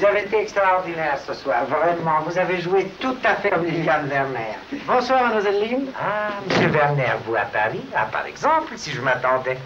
Vous avez été extraordinaire ce soir, vraiment. Vous avez joué tout à fait comme Liliane Werner. Bonsoir, mademoiselle Lim. Ah, monsieur Werner, vous à Paris Ah, par exemple, si je m'attendais.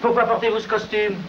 Pourquoi portez-vous ce costume?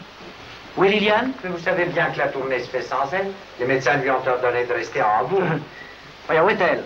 Oui, Liliane? Mais vous savez bien que la tournée se fait sans elle. Les médecins lui ont ordonné de rester en Hambourg. Voyons, où est-elle?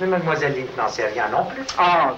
Mais mademoiselle Lim n'en sait rien non plus. Ah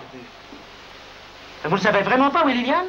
Vous ne savez vraiment pas où est Liliane?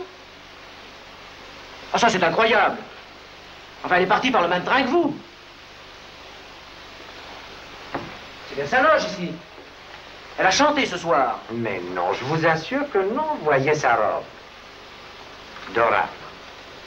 Ah, ça, c'est incroyable. Enfin, elle est partie par le même train que vous. C'est bien sa loge ici. Elle a chanté ce soir. Mais non, je vous assure que non. Voyez sa robe. Dora,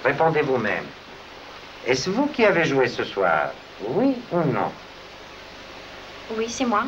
répondez vous-même. Est-ce vous qui avez joué ce soir Oui ou non? Oui, c'est moi.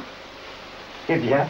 Eh bien.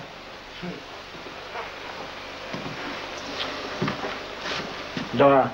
Dora,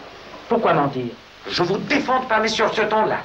pourquoi mentir? Je vous défends de parler sur ce ton-là.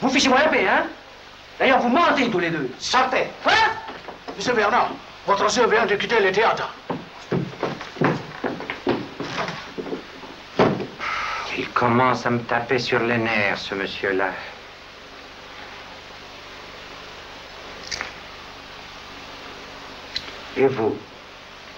Vous fichez-moi la paix, hein? D'ailleurs, vous mentez tous les deux. Sortez Quoi Monsieur Bernard, votre sœur vient de quitter le théâtre. Il commence à me taper sur les nerfs, ce monsieur-là. Et vous?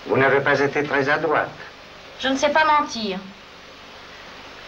Vous n'avez pas été très adroite. Je ne sais pas mentir.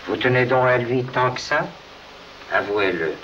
Vous tenez donc à lui tant que ça? Avouez-le.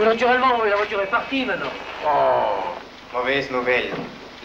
Oui, naturellement, oui, la voiture est partie maintenant. Oh, mauvaise nouvelle.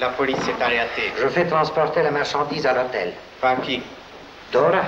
La police s'est arrêtée. Je fais transporter la marchandise à l'hôtel. Par qui Dora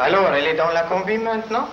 Alors, elle est dans la combi maintenant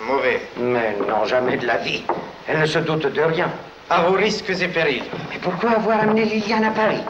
Mauvais. Mais non, jamais de la vie. Elle ne se doute de rien. À vos risques et périls. Mais pourquoi avoir amené Liliane à Paris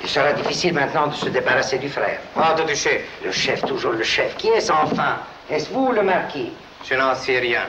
Il sera difficile maintenant de se débarrasser du frère. Ah, de du chef. Le chef, toujours le chef. Qui est-ce enfin? Est-ce vous ou le marquis? Je n'en sais rien.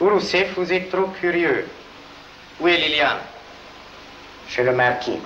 Ouroussef, vous êtes trop curieux. Où est Liliane? Chez le marquis.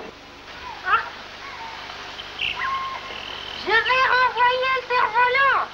Je vais renvoyer le cerf-volant.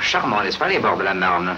Charmant, n'est-ce pas, les bords de la Marne?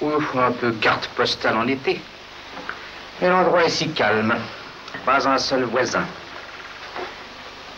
Ouf, un peu carte postale en été? Et l'endroit est si calme. Pas un seul voisin.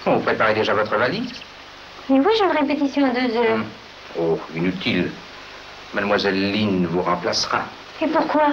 Vous préparez déjà votre valise? Mais oui, j'ai une répétition à deux heures. Oh, inutile. Mademoiselle Lynn vous remplacera. Et pourquoi?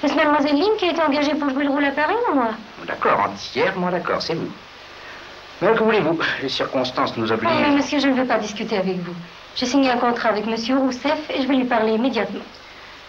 C'est mademoiselle Lynn qui a été engagée pour jouer le rôle à Paris, ou moi D'accord, entièrement d'accord, c'est vous. Mais que voulez-vous? Les circonstances nous Oh, obligent. mais monsieur, je ne veux pas discuter avec vous. J'ai signé un contrat avec monsieur Rousseff et je vais lui parler immédiatement.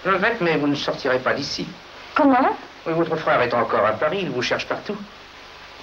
Je le regrette, mais vous ne sortirez pas d'ici. Comment? Oui, votre frère est encore à Paris, il vous cherche partout.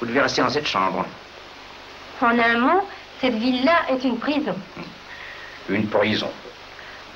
Vous devez rester dans cette chambre. En un mot, cette ville-là est une prison. Une prison.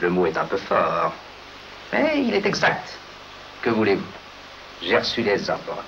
Le mot est un peu fort. Mais il est exact. Que voulez-vous? J'ai reçu les ordres.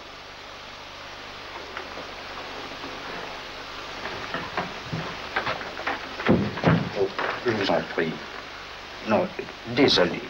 Oh, je vous en prie. Non, désolé.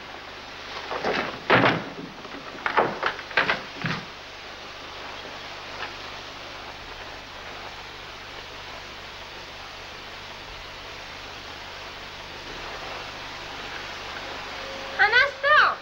Un instant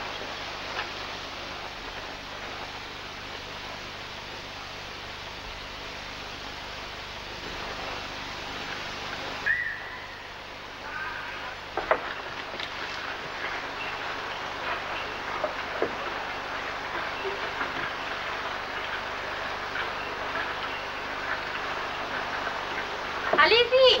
Allez-y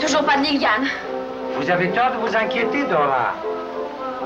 Toujours pas de Liliane. Vous avez tort de vous inquiéter, Dora.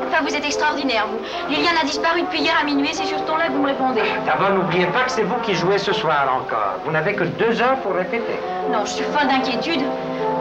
Enfin, vous êtes extraordinaire, vous. Liliane a disparu depuis hier à minuit, c'est sur ce ton-là que vous me répondez. D'abord, n'oubliez pas que c'est vous qui jouez ce soir encore. Vous n'avez que deux heures pour répéter. Non, je suis folle d'inquiétude.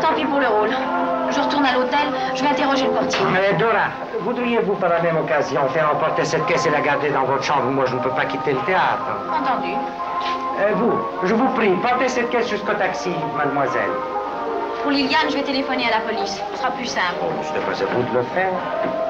Tant pis pour le rôle. Je retourne à l'hôtel, je vais interroger le portier. Mais Dora, voudriez-vous par la même occasion faire emporter cette caisse et la garder dans votre chambre? Moi, je ne peux pas quitter le théâtre. Entendu. Euh, vous, je vous prie, portez cette caisse jusqu'au taxi, mademoiselle. Pour Liliane, je vais téléphoner à la police. Ce sera plus simple. Ce n'est pas à vous de le faire.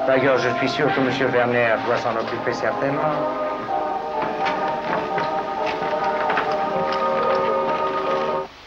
D'ailleurs, je suis sûr que M. Werner doit s'en occuper certainement.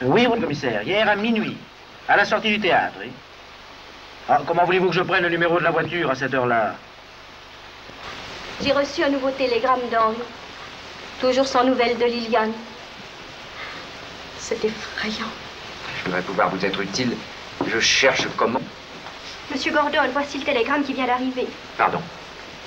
Oui, oui, commissaire. Hier à minuit, à la sortie du théâtre, oui. Ah, comment voulez-vous que je prenne le numéro de la voiture à cette heure-là? J'ai reçu un nouveau télégramme d'Angle. Toujours sans nouvelles de Liliane. C'est effrayant. Je voudrais pouvoir vous être utile. Je cherche comment. Monsieur Gordon, voici le télégramme qui vient d'arriver. Pardon.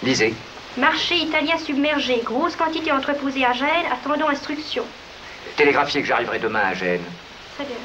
Lisez. Marché italien submergé. Grosse quantité entreposée à Gênes. Attendons instruction. Télégraphiez que j'arriverai demain à Gênes. Très bien.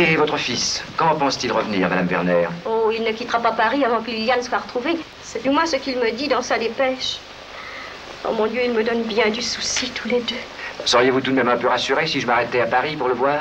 Et votre fils, quand pense-t-il revenir, Madame Werner? Oh, il ne quittera pas Paris avant que Liliane soit retrouvée. C'est du moins ce qu'il me dit dans sa dépêche. Oh mon Dieu, il me donne bien du souci tous les deux. Seriez-vous tout de même un peu rassuré si je m'arrêtais à Paris pour le voir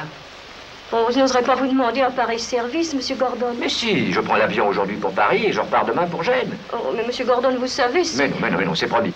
Oh, je n'oserais pas vous demander un pareil service, Monsieur Gordon. Mais si, je prends l'avion aujourd'hui pour Paris et je repars demain pour Gênes. Oh, mais Monsieur Gordon, vous savez... Mais non, mais non, mais non, c'est promis.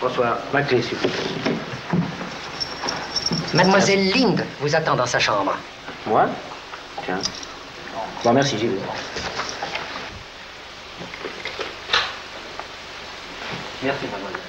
Bonsoir. Ma clé, s'il vous plaît. Mademoiselle Linde vous attend dans sa chambre. Moi? Tiens. Bon, merci, j'y vais. Merci, mademoiselle.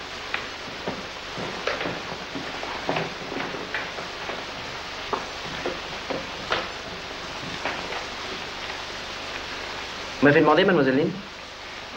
Vous m'avez demandé, mademoiselle Lynn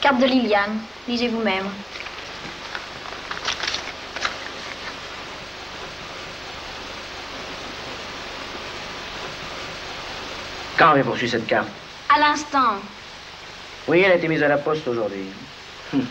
Carte de Liliane. Lisez vous-même. Quand avez-vous reçu cette carte? À l'instant. Oui, elle a été mise à la poste aujourd'hui. Hum.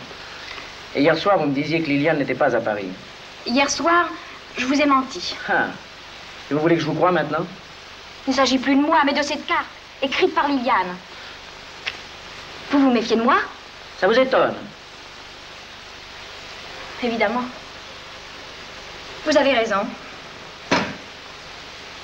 Et hier soir, vous me disiez que Liliane n'était pas à Paris. Hier soir, je vous ai menti. Ah. Et vous voulez que je vous croie maintenant? Il ne s'agit plus de moi, mais de cette carte, écrite par Liliane. Vous vous méfiez de moi? Ça vous étonne? Évidemment. Vous avez raison.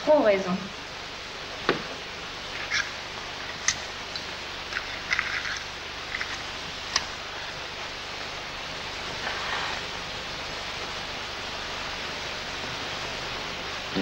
Trop raison.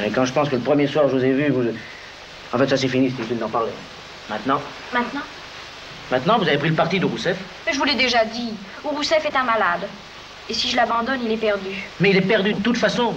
Et quand je pense que le premier soir, je vous ai vu, vous... En fait, ça c'est fini, c'est inutile d'en parler. Maintenant Maintenant Maintenant, vous avez pris le parti de Rousseff Mais je vous l'ai déjà dit. Rousseff est un malade. Et si je l'abandonne, il est perdu. Mais il est perdu de toute façon.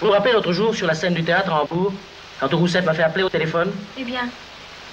Vous vous rappelez l'autre jour, sur la scène du théâtre à Hambourg, quand Rousseff m'a fait appeler au téléphone Eh bien,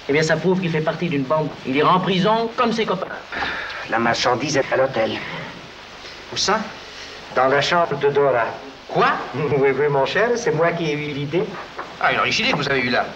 Eh bien, ça prouve qu'il fait partie d'une bande. Il ira en prison comme ses copains. La marchandise est à l'hôtel. Où ça Dans la chambre de Dora. Quoi Oui, oui, mon cher, c'est moi qui ai eu l'idée. Ah, une riche idée que vous avez eue là.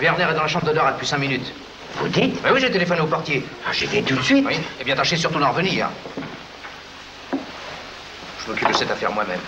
Werner est dans la chambre de depuis cinq minutes. Vous dites Ben oui, j'ai téléphoné au portier. Ah, J'y vais tout de suite. Oui, eh bien, tâchez surtout d'en revenir. Je m'occupe de cette affaire moi-même.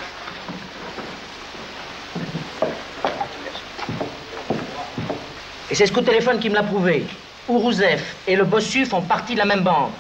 Et c'est ce coup de téléphone qui me l'a prouvé. Où Rousseff et le bossu font partie de la même bande.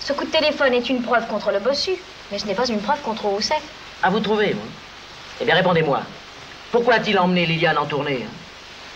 ce coup de téléphone est une preuve contre le bossu, mais ce n'est pas une preuve contre Rousseff. À vous trouver, vous. Eh bien, répondez-moi. Pourquoi a-t-il emmené Liliane en tournée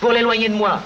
Pour l'éloigner de moi.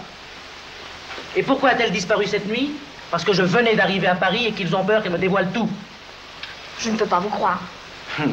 Et pourquoi a-t-elle disparu cette nuit Parce que je venais d'arriver à Paris et qu'ils ont peur qu'elle me dévoile tout. Je ne peux pas vous croire. Hum.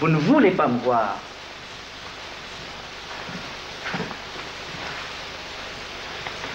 Vous ne voulez pas me voir.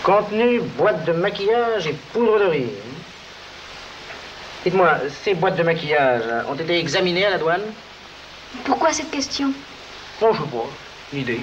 Contenu, boîte de maquillage et poudre de riz. Dites-moi, ces boîtes de maquillage ont été examinées à la douane? Pourquoi cette question? Non, je sais pas. Une idée.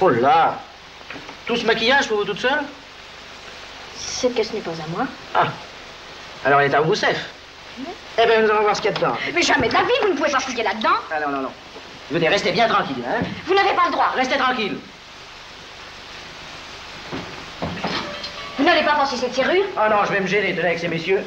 Oh là Tout ce maquillage pour vous toute seule? C'est que ce n'est pas à moi. Ah Alors elle est à Rousseff Eh bien, nous allons voir ce qu'il y a dedans. Mais jamais de la vie, vous ne pouvez pas fouiller là-dedans. Ah non, non, non. Venez, restez bien tranquille, hein Vous n'avez pas le droit. Restez tranquille. Vous n'allez pas penser cette serrure Oh non, je vais me gêner, tenez, avec ces messieurs.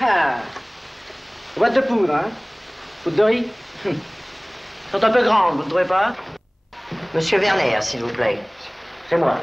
Ah Boîte de poudre, hein Poudre de riz Hum. Sont un peu grandes, vous ne trouvez pas? Monsieur Werner, s'il vous plaît. C'est moi.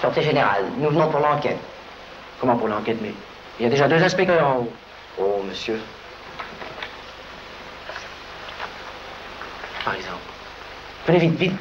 Sortez général, nous venons pour l'enquête. Comment pour l'enquête, mais il y a déjà deux inspecteurs en haut. Oh, monsieur. Par exemple. Venez vite, vite.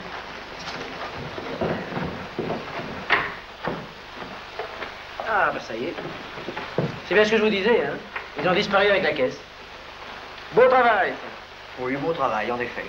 Ah, ben ça y est. C'est bien ce que je vous disais, hein. Ils ont disparu avec la caisse. Beau travail. Oui, beau travail, en effet.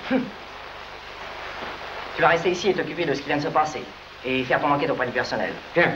tu vas rester ici et t'occuper de ce qui vient de se passer. Et faire ton enquête auprès du personnel. Bien.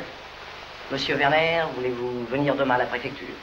Monsieur Werner, voulez-vous venir demain à la préfecture?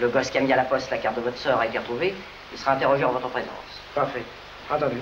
Le gosse qui a mis à la poste la carte de votre sœur a été retrouvé. Il sera interrogé en votre présence. Parfait. Entendu.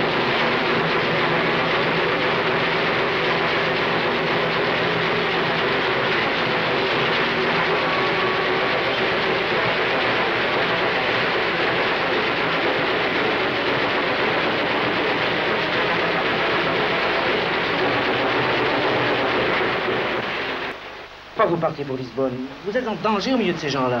Vous partez pour Lisbonne. Vous êtes en danger au milieu de ces gens-là.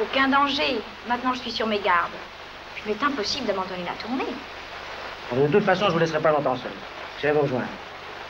Aucun danger. Maintenant, je suis sur mes gardes. Il m'est impossible d'abandonner la tournée. De toute façon, je vous laisserai pas longtemps seul. Je vais vous rejoindre.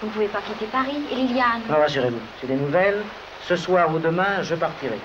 Vous ne pouvez pas quitter Paris. Et Liliane Non, rassurez-vous. J'ai des nouvelles. Ce soir ou demain, je partirai.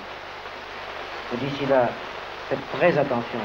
Et d'ici là, faites très attention.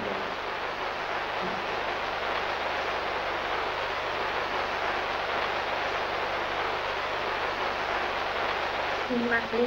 Vous m'appelez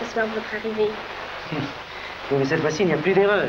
Ce soir, votre arrivée. Oui, mais cette fois-ci, il n'y a plus d'erreur.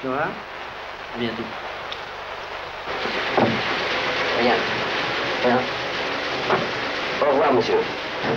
Tu vois? À bientôt. Rien. Rien. Au revoir, monsieur.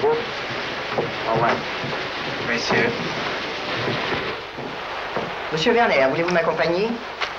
Au revoir. Messieurs. Monsieur Werner, voulez-vous m'accompagner?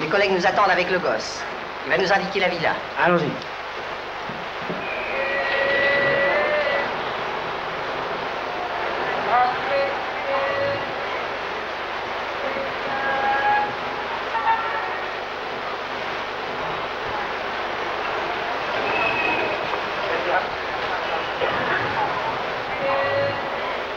Mes collègues nous attendent avec le gosse. Il va nous indiquer la villa. Allons-y.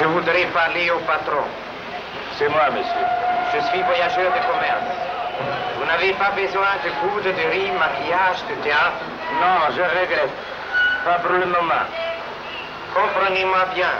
Je voudrais parler au patron. C'est moi, monsieur. Je suis voyageur de commerce. Vous n'avez pas besoin de poudre de riz, maquillage, de théâtre Non, je regrette. Pas pour le moment. Comprenez-moi bien.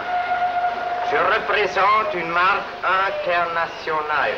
Je représente une marque internationale.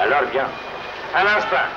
Alors bien. Un instant.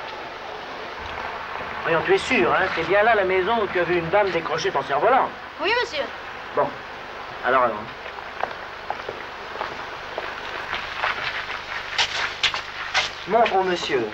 Voyons, tu es sûr, hein? C'est bien là la maison où tu as vu une dame décrocher ton cerf-volant. Oui, monsieur. Bon. Alors, allons. Montre au monsieur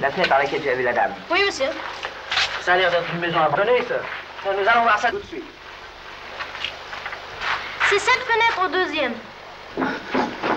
la fenêtre par laquelle tu as vu la dame. Oui, monsieur. Ça a l'air d'être une maison abandonnée, ça. Nous allons voir ça tout de suite. C'est cette fenêtre au deuxième.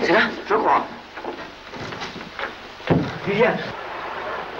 C'est là Je crois. Viviane.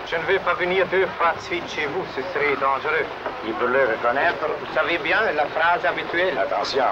Je ne veux pas venir deux fois de suite chez vous, ce serait dangereux. Il peut le reconnaître. Vous savez bien la phrase habituelle. Attention.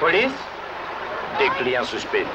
Police? Des clients suspects.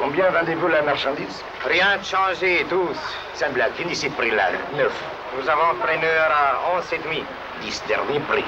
Combien vendez-vous la marchandise? Rien de changé, 12. C'est une blague. Finissez ce prix-là. 9. Nous avons preneur à 11 et demi. 10 dernier prix.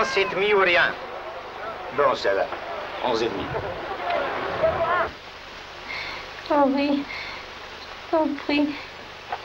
11 et demi ou rien? Bon, ça va. 11 et demi. Henri, je t'en prie,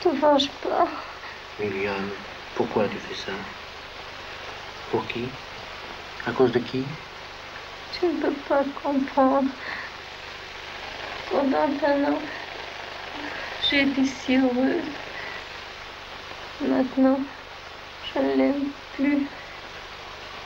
te venge pas. Liliane, pourquoi tu fais ça? Pour qui? À cause de qui? Tu ne peux pas comprendre. Pendant un an, j'ai été si heureuse. Maintenant, je ne l'aime plus.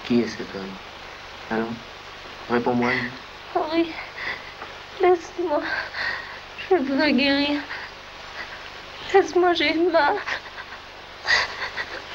Qui est cet homme? Alors Réponds-moi. Henri, laisse-moi. Je veux guérir. Laisse-moi, j'ai mal.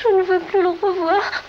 Je ne veux plus le revoir.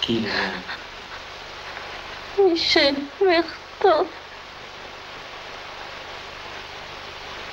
Qui Liliane Michel Merton.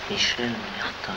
Michel Mertin.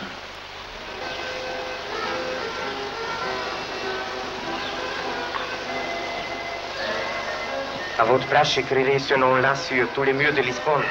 À votre place, j'écrirai ce nom-là sur tous les murs de Lisbonne.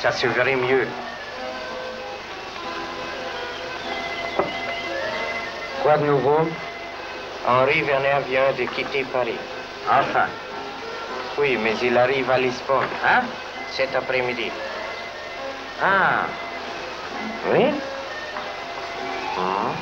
Ça se verrait mieux. Quoi de nouveau? Henri Werner vient de quitter Paris. Enfin. Oui, mais il arrive à Lisbonne. Hein? Cet après-midi. Ah. Oui Hum.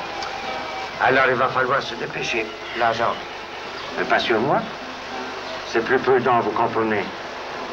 Alors il va falloir se dépêcher. L'agent. Mais pas sur moi. C'est plus prudent, vous comprenez.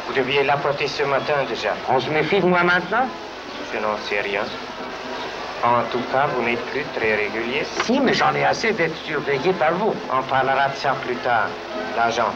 Vous deviez l'apporter ce matin déjà. On se méfie de moi maintenant? Je n'en sais rien. En tout cas, vous n'êtes plus très régulier. Si, mais j'en ai assez d'être surveillé par vous. On parlera de ça plus tard. L'agent.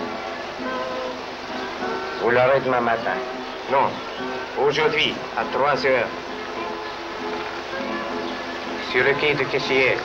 Vous l'aurez demain matin. Non. Aujourd'hui, à 3 heures. Sur le quai de Kessiers.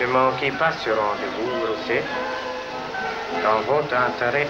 Ne manquez pas ce rendez-vous, Rousset. Dans votre intérêt.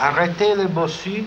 Arrêtez le bossu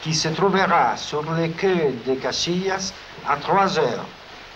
qui se trouvera sur le quai de Casillas à 3 heures.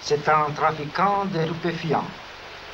C'est un trafiquant de stupéfiants.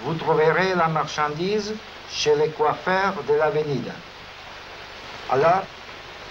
Vous trouverez la marchandise chez les coiffeurs de l'avenida. Alors,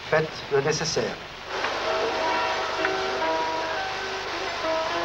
faites le nécessaire.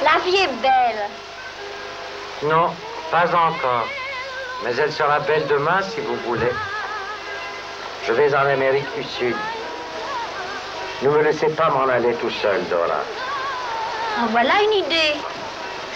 La vie est belle. Non, pas encore. Mais elle sera belle demain si vous voulez. Je vais en Amérique du Sud. Ne me laissez pas m'en aller tout seul, Dora. En voilà une idée.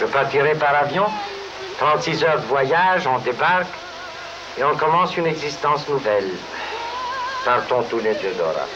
Je partirai par avion. 36 heures de voyage, on débarque et on commence une existence nouvelle. Partons tous les deux, Dora.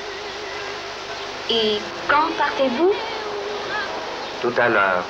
Et quand partez-vous? Tout à l'heure.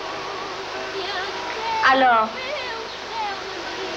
Alors,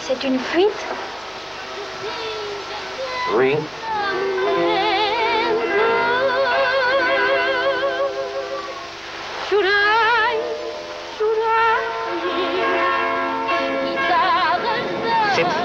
c'est une fuite? Oui.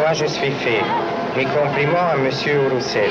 Fois, je suis fait. Mes compliments à Monsieur Roussel.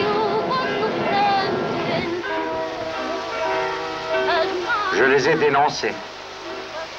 Je les ai dénoncés.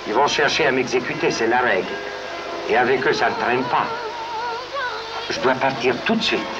Ils vont chercher à m'exécuter, c'est la règle. Et avec eux, ça ne traîne pas. Je dois partir tout de suite.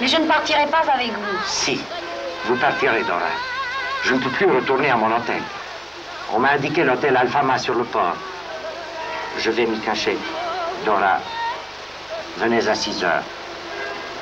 Mais je ne partirai pas avec vous. Si, vous partirez, Dora. Je ne peux plus retourner à mon hôtel. On m'a indiqué l'hôtel Alfama sur le port. Je vais m'y cacher. Dora, venez à 6 heures.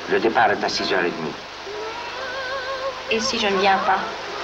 Le départ est à 6 heures et demie. Et si je ne viens pas?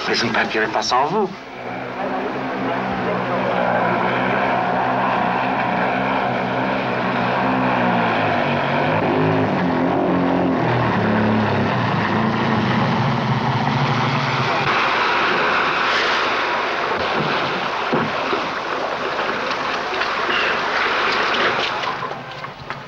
Mais je ne partirai pas sans vous.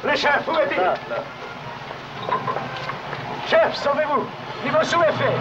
Les chefs, où est-il Chef, sauvez-vous Niveau sous est fait.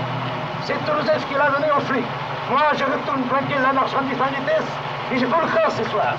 C'est Toulousain qui l'a donné aux flics. Moi, je retourne tranquille la marchandise en vitesse et je vous le corps ce soir.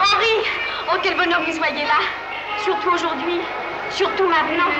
Henri Oh, quel bonheur que vous soyez là. Surtout aujourd'hui. Surtout maintenant.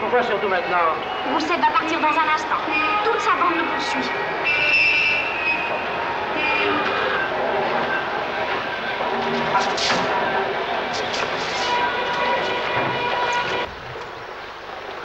Pourquoi surtout maintenant? Roussel va partir dans un instant. Toute sa bande le poursuit.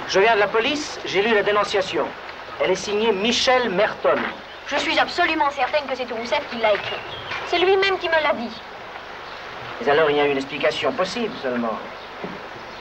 Je viens de la police, j'ai lu la dénonciation. Elle est signée Michel Merton. Je suis absolument certaine que c'est Roussel qui l'a écrit. C'est lui-même qui me l'a dit. Mais alors il y a une explication possible seulement.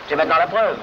J'ai maintenant la preuve.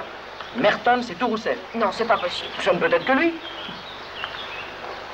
Merton, c'est tout Rousseff. Non, c'est pas possible. Ce ne peut être que lui.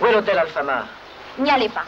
Où est l'hôtel Alfama N'y allez pas.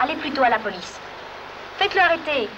Allez plutôt à la police. Faites-le arrêter.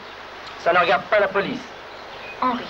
Ça ne regarde pas la police. Henri,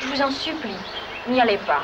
je vous en supplie, n'y allez pas.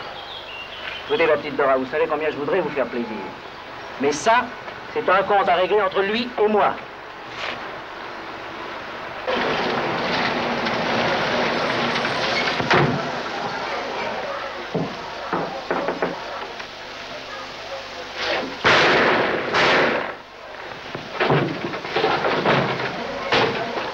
Écoutez, la petite Dora, vous savez combien je voudrais vous faire plaisir. Mais ça, c'est un compte à régler entre lui et moi.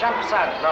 5. Non.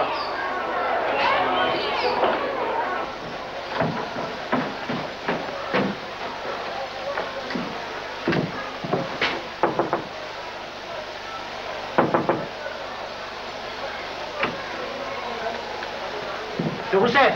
Monsieur Rousset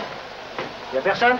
Il n'y a personne?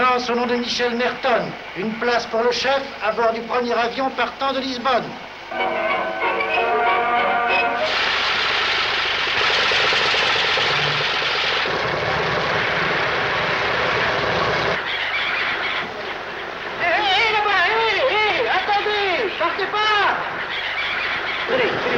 Au nom de Michel Merton. Une place pour le chef à bord du premier avion partant de Lisbonne.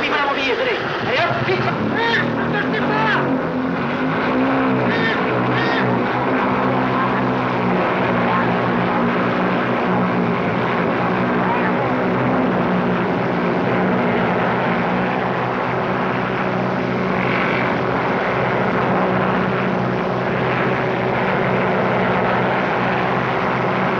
Vite, madame Aubier, venez. Allez hop, vite ne partez pas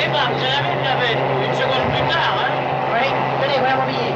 Eh ben, vous avez vu, avait une seconde plus tard, hein Oui, venez, madame Aubier.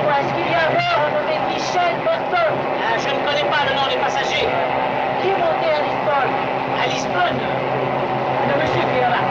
Où est-ce qu'il y a bord un nommé Michel Merton Ah, Je ne connais pas le nom des passagers. Qui est monté à Lisbonne À Lisbonne Le monsieur qui est là.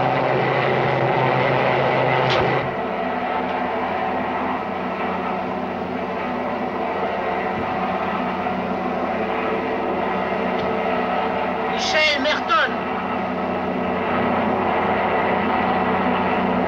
Michel Merton.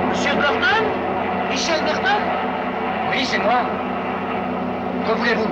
Monsieur Gordon Michel Merton Oui, c'est moi. Que voulez-vous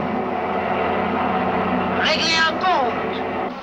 Réglez un compte.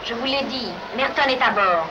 Je vous l'ai dit, Merton est à bord.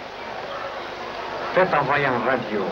Faites envoyer un radio.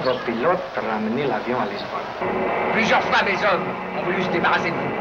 Au pilote de ramener l'avion à Lisbonne. Plusieurs fois, mes hommes ont voulu se débarrasser de vous.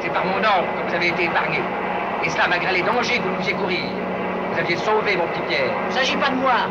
C'est par mon ordre que vous avez été épargné. Et cela malgré les dangers que vous nous faisiez courir. Vous aviez sauvé mon petit Pierre. Il ne s'agit pas de moi.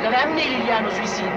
Vous avez amené Liliane au suicide.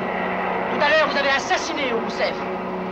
Tout à l'heure, vous avez assassiné Rousseff.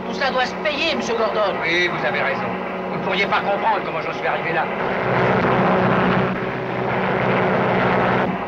Tout cela doit se payer, monsieur Gordon. Oui, vous avez raison. Vous ne pourriez pas comprendre comment j'en suis arrivé là.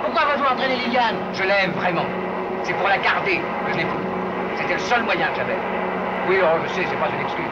Pourquoi avez-vous entraîné Liliane? Je l'aime vraiment. C'est pour la garder que je l'épouse. C'était le seul moyen que j'avais. Oui, oh, je sais, c'est pas une excuse.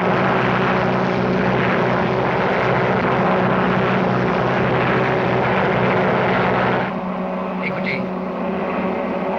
Écoutez,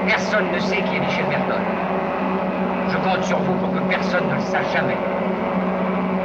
personne ne sait qui est Michel Merton. Je compte sur vous pour que personne ne le sache jamais.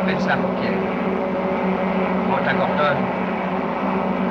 Faites cela pour Pierre. Quant à Gordon,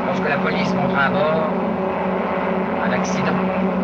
lorsque la police montera à bord, un accident.